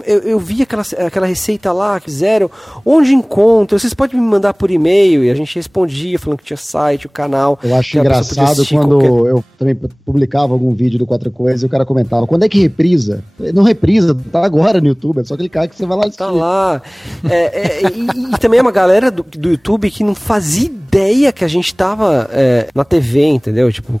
eu, eu vi aquela, aquela receita lá que fizeram, onde encontro? Vocês podem me mandar por e-mail? E a gente respondia falando que tinha site, o canal. Eu acho engraçado quando qualquer... eu também publicava algum vídeo do Quatro Coisas e o cara comentava, quando é que reprisa? Não reprisa, tá agora no YouTube, é só clicar que você vai lá assistir. Tá lá. É, é, e, e, também é uma galera do, do YouTube que não fazia ideia que a gente tava é, na TV, entendeu? Tipo,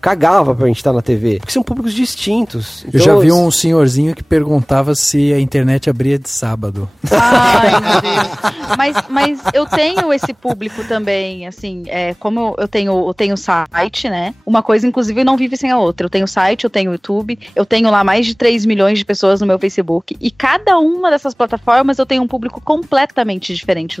cagava pra gente estar tá na TV. Porque são públicos distintos. Então, eu já vi um senhorzinho que perguntava se a internet abria de sábado. Ai, meu Deus. Mas, mas eu tenho esse público também, assim, é, como eu tenho, eu tenho site, né? Uma coisa, inclusive, não vive sem a outra. Eu tenho site, eu tenho YouTube, eu tenho lá mais de 3 milhões de pessoas no meu Facebook. E cada uma dessas plataformas eu tenho um público completamente diferente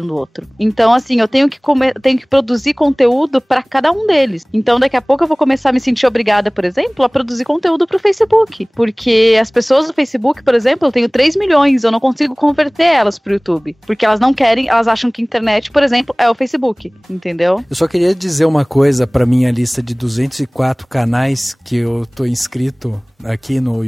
um do outro. Então, assim, eu tenho que, comer, tenho que produzir conteúdo para cada um deles. Então, daqui a pouco eu vou começar a me sentir obrigada, por exemplo, a produzir conteúdo pro Facebook. Porque as pessoas do Facebook, por exemplo, eu tenho 3 milhões, eu não consigo converter elas pro YouTube. Porque elas não querem, elas acham que internet, por exemplo, é o Facebook. Entendeu? Eu só queria dizer uma coisa para minha lista de 204 canais que eu tô inscrito aqui no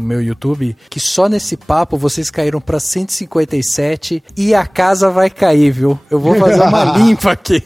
meu YouTube, que só nesse papo vocês caíram para 157 e a casa vai cair, viu? Eu vou fazer uma limpa aqui.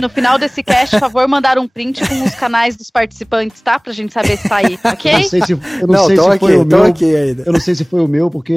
no final desse cast, por favor, mandar um print com os canais dos participantes, tá? Pra gente saber se tá aí, ok? Eu não sei se, eu não não, sei se aqui, foi o meu. Aqui Eu não sei se foi o meu, porque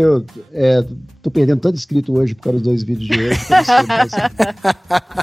é, tô perdendo tanto inscrito hoje por causa dos dois vídeos de hoje.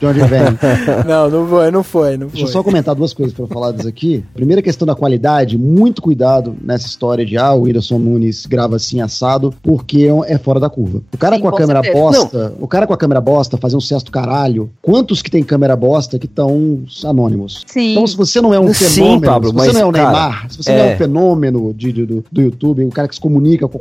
de onde vem? Não, não foi, não foi, não Deixa eu só comentar duas coisas para falar disso aqui. Primeira questão da qualidade, muito cuidado nessa história de ah, o Whindersson Nunes grava assim assado, porque é fora da curva. O cara Sim, com a câmera certeza. bosta, não. o cara com a câmera bosta fazer um cesto caralho, quantos que tem câmera bosta que estão anônimos? Sim. Então, se você não é um Sim, fenômeno, Pablo, se você não é um cara, Neymar, se você é... não é um fenômeno de, de, do, do YouTube, o cara que se comunica com a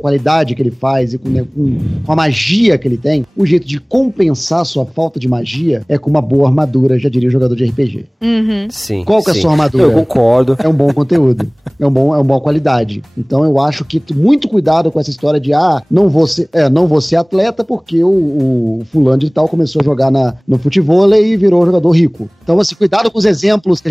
qualidade que ele faz e com, né, com, com a magia que ele tem, o jeito de compensar sua falta de magia é com uma boa armadura, já diria o jogador de RPG. Uhum. Sim. Qual que é a sua armadura? Eu concordo. É um bom conteúdo. é, um bom, é uma boa qualidade. Então eu acho que muito cuidado com essa história de ah, não vou ser, é, não vou ser atleta porque o, o fulano de tal começou a jogar na, no futebol e virou um jogador rico. Então, assim, cuidado com os exemplos que a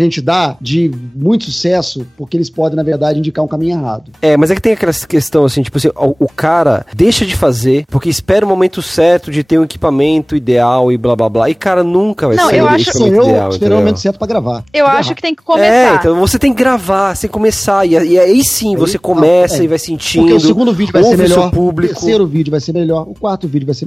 gente dá de muito sucesso, porque eles podem, na verdade, indicar um caminho errado. É, mas é que tem aquela questão assim, tipo assim, o, o cara deixa de fazer porque espera o momento certo de ter um equipamento ideal e blá blá blá. E cara nunca vai não, ser eu acho que eu ideal. Esperar o momento certo pra gravar. Eu pra acho gravar. que tem que começar. É, então você tem que gravar, sem começar. E, e aí sim, você começa não, é. e vai sentindo. Porque o segundo vídeo vai ser melhor. Público. O terceiro vídeo vai ser melhor. O quarto vídeo vai ser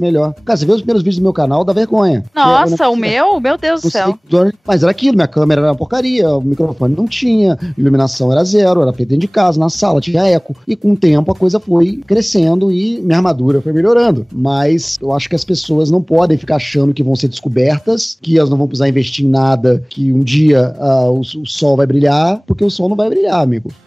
melhor. Cara, você vê os primeiros vídeos do meu canal, dá vergonha. Nossa, é, o meu? Meu Deus do céu. Mas era aquilo, minha câmera era uma porcaria, o microfone não tinha, iluminação era zero, era feita dentro de casa, na sala, tinha eco. E com o tempo a coisa foi crescendo e minha armadura foi melhorando. Mas eu acho que as pessoas não podem ficar achando que vão ser descobertas, que elas não vão precisar investir em nada, que um dia uh, o, o, sol vai brilhar, porque o sol não vai brilhar, amigo.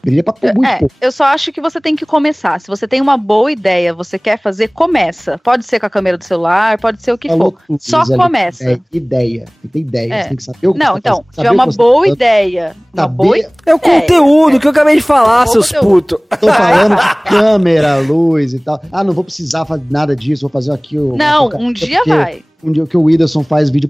Brilha pra é, muito é, pouco. Eu só acho que você tem que começar. Se você tem uma boa ideia, você quer fazer, começa. Pode ser com a câmera do celular, pode ser o que Falou for. Só começa. É ideia. Tem que ter ideia. É. Você tem que saber o que Não, então, se tiver uma boa tá ideia. Uma boa É o conteúdo que eu acabei de falar, seus putos. Tô falando câmera, luz e tal. Ah, não vou precisar fazer nada disso, vou fazer aqui o. Não, um dia vai um dia que o Whindersson faz vídeo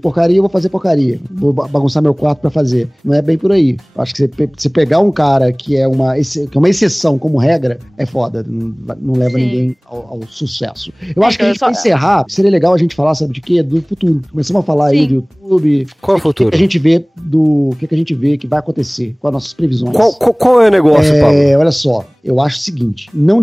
porcaria, eu vou fazer porcaria. Vou bagunçar meu quarto para fazer. Não é bem por aí. Acho que você, você pegar um cara que é uma, que é uma exceção como regra, é foda. Não, não leva Sim. ninguém ao, ao, sucesso. Eu é, acho que a gente, só... pra encerrar, seria legal a gente falar, sabe de quê? Do futuro. Começamos a falar Sim. aí do YouTube. Qual é o futuro? O que, a gente vê do. O que, que a gente vê que vai acontecer com as nossas previsões. Qual, qual, qual é o negócio, é, Paulo? Olha só, eu acho o seguinte: não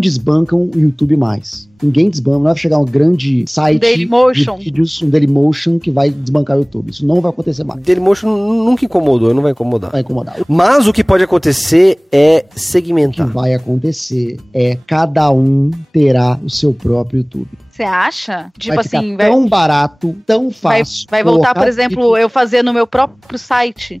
desbancam o YouTube mais. Ninguém desbanca, não vai chegar um grande site Dailymotion. de vídeos, um Dailymotion que vai desbancar o YouTube. Isso não vai acontecer mais. Dailymotion nunca incomodou, não vai incomodar. Vai incomodar. Mas o que pode acontecer é segmentar. O que vai acontecer é cada um terá o seu próprio YouTube. Você acha? Tipo vai assim, vai tão barato, tão fácil. Vai, vai voltar, por exemplo, eu fazer no meu próprio site.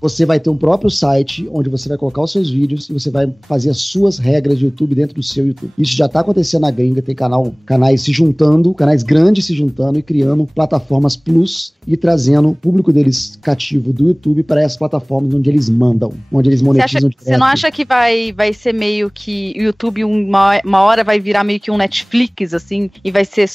Você vai ter um próprio site onde você vai colocar os seus vídeos e você vai fazer as suas regras de YouTube dentro do seu YouTube. Isso já tá acontecendo na gringa, tem canal, canais se juntando, canais grandes se juntando e criando plataformas plus e trazendo o público deles cativo do YouTube para essas plataformas onde eles mandam, onde eles monetizam Você, você não acha que vai, vai ser meio que o YouTube uma, uma hora vai virar meio que um Netflix assim e vai ser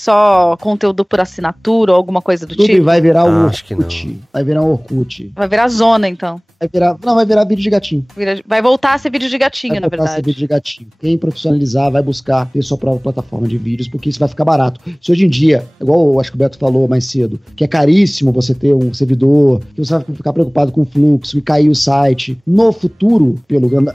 só conteúdo por assinatura ou alguma coisa do YouTube tipo? vai virar Ah, o acho que Orkut. Vai virar um Orkut. Vai virar zona, então. Vai virar, não, vai virar vídeo de gatinho. Vira- Vai voltar a ser vídeo de gatinho, vai na voltar a ser verdade. vídeo de gatinho. Quem profissionalizar vai buscar ter sua própria plataforma de vídeos, porque isso vai ficar barato. Se hoje em dia, igual eu acho que o Beto falou mais cedo, que é caríssimo você ter um servidor, que você vai ficar preocupado com o fluxo e cair o site. No futuro, pelo and-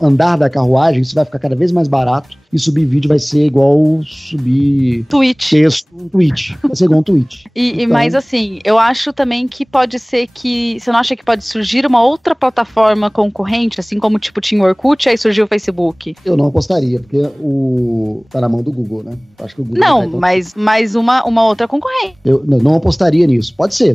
andar da carruagem, isso vai ficar cada vez mais barato e subir vídeo vai ser igual subir Twitch. texto um tweet. Vai ser igual um tweet. E, Então- mais assim, eu acho também que pode ser que. Você não acha que pode surgir uma outra plataforma concorrente, assim como tipo tinha o Orkut, aí surgiu o Facebook? Eu não apostaria, porque o tá na mão do Google, né? Acho que o Google Não, mas, mas uma, uma outra concorrente. Eu não, não apostaria nisso. Pode ser,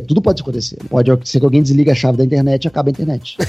tudo pode acontecer. Pode ser que alguém desliga a chave da internet e acaba a internet.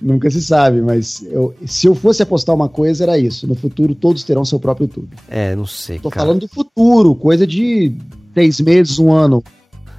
Nunca se sabe, mas eu- se eu fosse apostar uma coisa, era isso. No futuro, todos terão seu próprio YouTube. É, não sei, Tô cara. falando do futuro, coisa de três meses, um ano.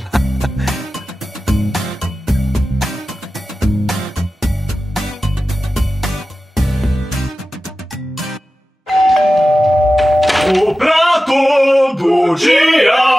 O prato do dia.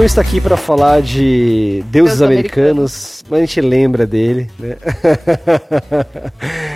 Não está aqui para falar de deuses Deuses americanos, mas a gente lembra dele, né?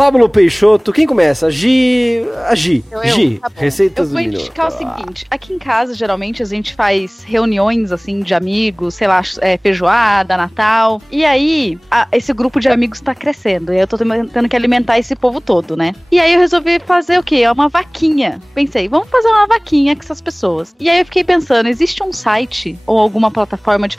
Pablo Peixoto, quem começa? A Gi. A Gi. Eu- eu? Gi, Tá receitas Eu vou do minuto. indicar o seguinte: aqui em casa, geralmente, a gente faz reuniões assim de amigos, sei lá, é, feijoada, Natal. E aí, a- esse grupo de amigos tá crescendo. E eu tô tendo que alimentar esse povo todo, né? E aí eu resolvi fazer o quê? Uma vaquinha. Pensei, vamos fazer uma vaquinha com essas pessoas. E aí eu fiquei pensando: existe um site ou alguma plataforma de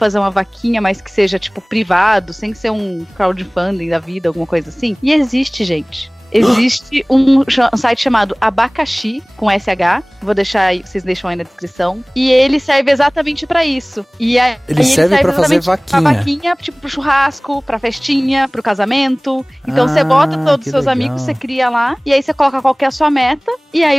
fazer uma vaquinha, mas que seja, tipo, privado, sem ser um crowdfunding da vida, alguma coisa assim? E existe, gente. much. Existe um, site chamado Abacaxi, com SH. Vou deixar aí, vocês deixam aí na descrição. E ele serve exatamente pra isso. E aí, Ele serve pra fazer exatamente Pra vaquinha. vaquinha, tipo, pro churrasco, pra festinha, pro casamento. Então você Ah, bota todos os seus legal. amigos, você cria lá. E aí você coloca qual que é a sua meta. E aí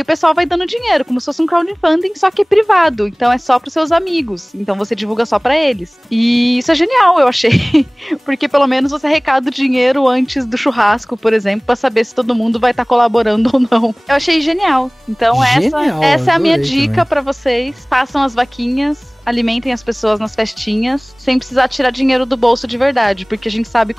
o pessoal vai dando dinheiro, como se fosse um crowdfunding, só que privado. Então é só pros seus amigos. Então você divulga só pra eles. E isso é genial, eu achei. Porque pelo menos você arrecada o dinheiro antes do churrasco, por exemplo, pra saber se todo mundo vai estar colaborando ou não. Eu achei genial. Então Genial, essa, essa é a minha dica pra vocês. Façam as vaquinhas. Alimentem as pessoas nas festinhas, sem precisar tirar dinheiro do bolso de verdade. Porque a gente sabe que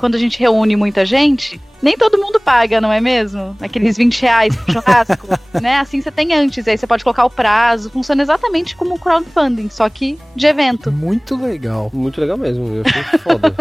quando a gente reúne muita gente, nem todo mundo paga, não é mesmo? Aqueles 20 reais pro churrasco, né? Assim você tem antes, aí você pode colocar o prazo. Funciona exatamente como o crowdfunding, só que de evento. Muito legal. Muito legal mesmo, eu achei foda.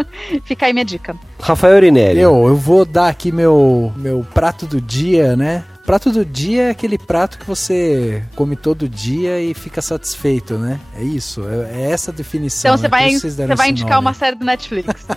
Fica aí minha dica. Rafael Orinelli. Eu, eu vou dar aqui meu, meu prato do dia, né? Prato do dia é aquele prato que você come todo dia e fica satisfeito, né? É isso, é, é essa a definição. Então você é por vai, você vai indicar nome. uma série do Netflix.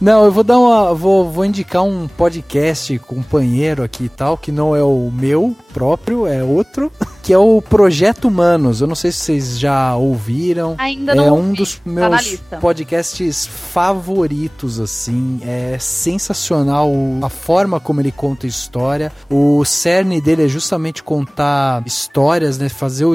Não, eu vou dar uma. Vou, vou indicar um podcast companheiro aqui e tal, que não é o meu próprio, é outro, que é o Projeto Humanos. Eu não sei se vocês já ouviram. Ainda não É ouvi, um dos tá meus lista. podcasts favoritos, assim. É sensacional a forma como ele conta história. O cerne dele é justamente contar histórias, né? Fazer o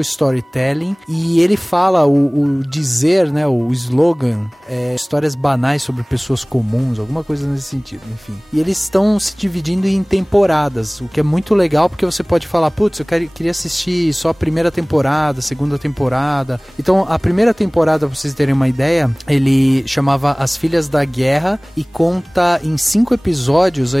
storytelling. E ele fala o, o dizer, né? O slogan, é, histórias banais sobre pessoas comuns, alguma coisa nesse sentido, enfim. E eles estão se dividindo em temporadas, o que é muito legal porque você pode falar, putz, eu quero- queria assistir só a primeira temporada, segunda temporada. Então, a primeira temporada, pra vocês terem uma ideia, ele chamava As Filhas da Guerra e conta em cinco episódios a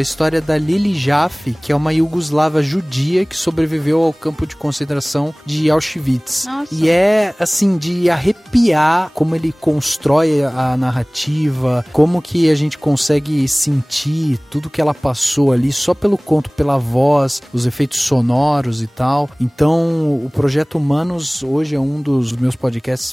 história da Lili Jaffe, que é uma iugoslava judia que sobreviveu ao campo de concentração de Auschwitz. Nossa. E é assim de arrepiar como ele constrói a narrativa, como que a gente consegue sentir tudo que ela passou ali só pelo conto, pela voz, os efeitos sonoros e tal. Então, o projeto Humanos hoje é um dos meus podcasts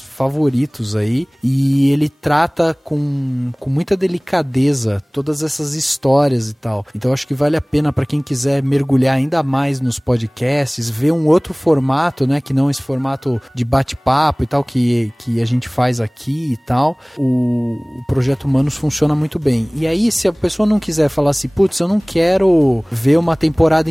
favoritos aí e ele trata com, com muita delicadeza todas essas histórias e tal. Então, acho que vale a pena para quem quiser mergulhar ainda mais nos podcasts, ver um outro formato, né, que não esse formato de bate-papo e tal que, que a gente faz aqui e tal, o, o projeto Humanos funciona muito bem. E aí, se a pessoa não quiser falar assim, putz, eu não quero ver uma temporada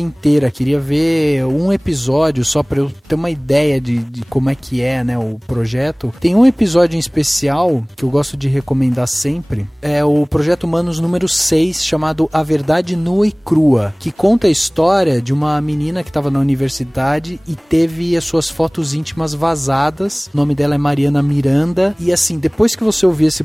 inteira, queria ver um episódio só para eu ter uma ideia de, de como é que é, né, o projeto. Tem um episódio em especial que eu gosto de recomendar sempre, é o projeto Humanos número 6, chamado A Verdade Nua e Crua, que conta a história de uma menina que estava na universidade e teve as suas fotos íntimas vazadas. O nome dela é Mariana Miranda. E assim, depois que você ouvir esse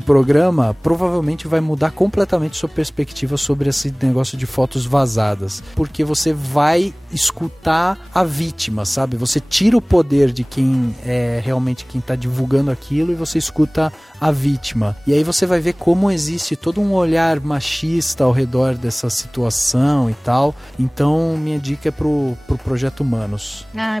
programa, provavelmente vai mudar completamente sua perspectiva sobre esse negócio de fotos vazadas. Porque você vai escutar a vítima, sabe? Você tira o poder de quem é realmente quem está divulgando aquilo e você escuta a vítima. E aí você vai ver como existe todo um olhar machista ao redor dessa situação e tal. Então, minha dica é pro, pro Projeto Humanos. Ah,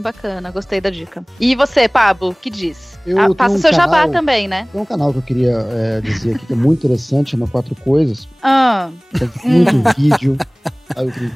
bacana, gostei da dica. E você, Pablo, que diz? Eu Ah, passa um seu jabá canal- também, né? Tem um canal que eu queria é, dizer aqui que é muito interessante, chama Quatro Coisas. Ah, Tem muito vídeo.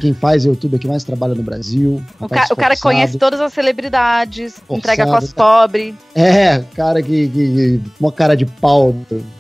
Quem faz YouTube aqui mais trabalha no Brasil. o, ca- o cara conhece todas as celebridades, Forçado, entrega cos tá? pobre. É, cara que, que. Uma cara de pau.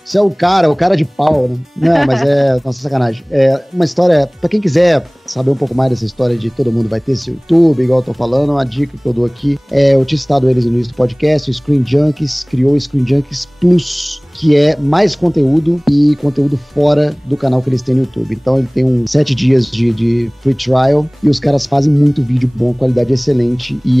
Você é o cara, o cara de pau, né? Não, mas é. Nossa, sacanagem. É uma história. Pra quem quiser saber um pouco mais dessa história de todo mundo vai ter esse YouTube, igual eu tô falando, uma dica que eu dou aqui. É, eu tinha citado eles no início do podcast, o Screen Junkies criou o Screen Junkies Plus. Que é mais conteúdo e conteúdo fora do canal que eles têm no YouTube. Então ele tem uns sete dias de, de free trial e os caras fazem muito vídeo bom, qualidade excelente e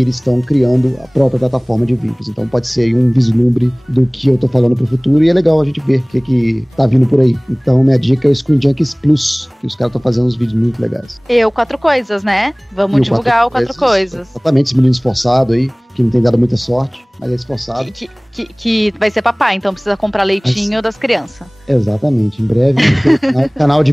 eles estão criando a própria plataforma de vídeos. Então pode ser aí um vislumbre do que eu tô falando pro futuro e é legal a gente ver o que, que tá vindo por aí. Então minha dica é o Screen Junkies Plus, que os caras estão fazendo uns vídeos muito legais. Eu, quatro coisas, né? Vamos E o divulgar o quatro coisas. Exatamente, esse menino esforçado aí, que não tem dado muita sorte, mas é esforçado. Que, que, que vai ser papai, então precisa comprar leitinho das crianças. Exatamente, em breve. canal, canal de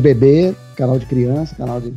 bebê, canal de criança, canal de.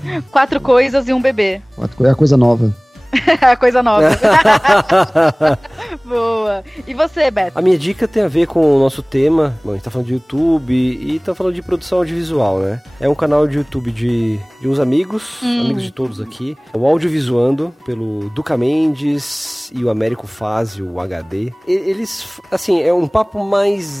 Quatro coisas e um bebê. É a coisa nova. Coisa nova. Boa. E você, Beto? A minha dica tem a ver com o nosso tema. Bom, a gente tá falando de YouTube e tá falando de produção audiovisual, né? É um canal de YouTube de, de uns amigos, Hum. amigos de todos aqui. O Audiovisuando, pelo Duca Mendes e o Américo Fazio, o HD. Eles, assim, é um papo mais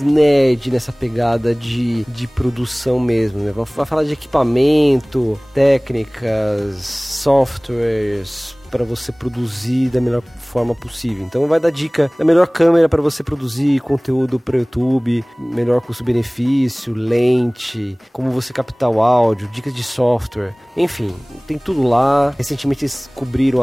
nerd nessa pegada de, de produção mesmo, né? Vai falar de equipamento, técnicas, softwares, para você produzir da melhor forma possível. Então vai dar dica da melhor câmera para você produzir conteúdo para YouTube, melhor custo-benefício, lente, como você captar o áudio, dicas de software, enfim, tem tudo lá. Recentemente eles cobriram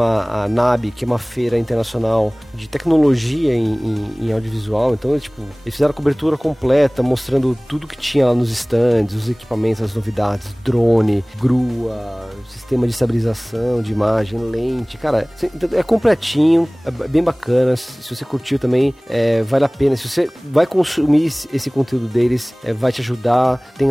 a, a NAB, que é uma feira internacional de tecnologia em, em- em audiovisual. Então, tipo, eles fizeram a cobertura completa, mostrando tudo que tinha lá nos stands, os equipamentos, as novidades, drone, grua, sistema de estabilização de imagem, lente, cara, então, é completinho, é bem bacana. Se você curtiu também, é, vale a pena. Se você vai consumir esse conteúdo deles, é, vai te ajudar. Tem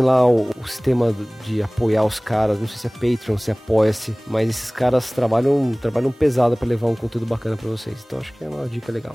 lá o, o sistema de apoiar os caras, não sei se é Patreon, se apoia-se, mas esses caras trabalham, trabalham pesado para levar um conteúdo bacana para vocês. Então acho que é uma dica legal.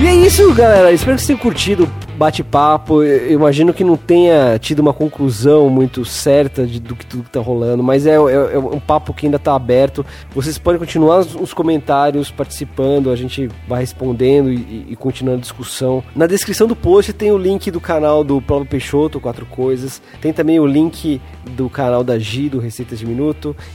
E é isso, galera. Espero que vocês tenham curtido bate-papo. Eu imagino que não tenha tido uma conclusão muito certa de, do que tudo que tá rolando, mas é, é- é um papo que ainda tá aberto. Vocês podem continuar os, os comentários participando, a gente vai respondendo e, e- continuando a discussão. Na descrição do post tem o link do canal do Paulo Peixoto, Quatro Coisas. Tem também o link do canal da Gi, do Receitas de Minuto.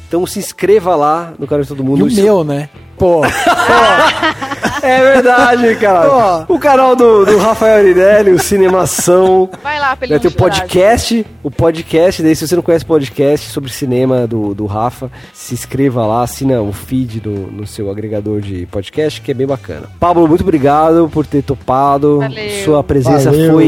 Então se inscreva lá no canal de todo mundo. E o Isso- meu, né? Pô, É verdade, cara. O canal do, do Rafael Arinelli, o Cinemação. Vai lá Vai não ter o podcast, o podcast, daí se você não conhece podcast sobre cinema do, do Rafa, se inscreva lá, assina o feed do, no seu agregador de podcast, que é bem bacana. Pablo, muito obrigado por ter topado. Valeu. Sua presença Valeu. foi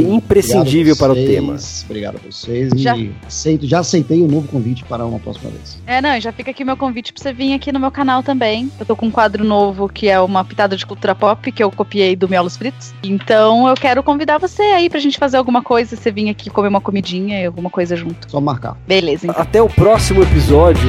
imprescindível para o tema. Obrigado a vocês. Já- E aceito, já aceitei o novo convite para uma próxima vez. É, não, e já fica aqui meu convite pra você vir aqui no meu canal também. Eu tô com um quadro novo que é uma pitada de cultura pop, que eu copiei do Miolos Fritos. Então eu quero convidar você aí pra gente fazer alguma coisa, você vir aqui comer uma comidinha e alguma coisa junto. Só marcar. Beleza, então. Até o próximo episódio.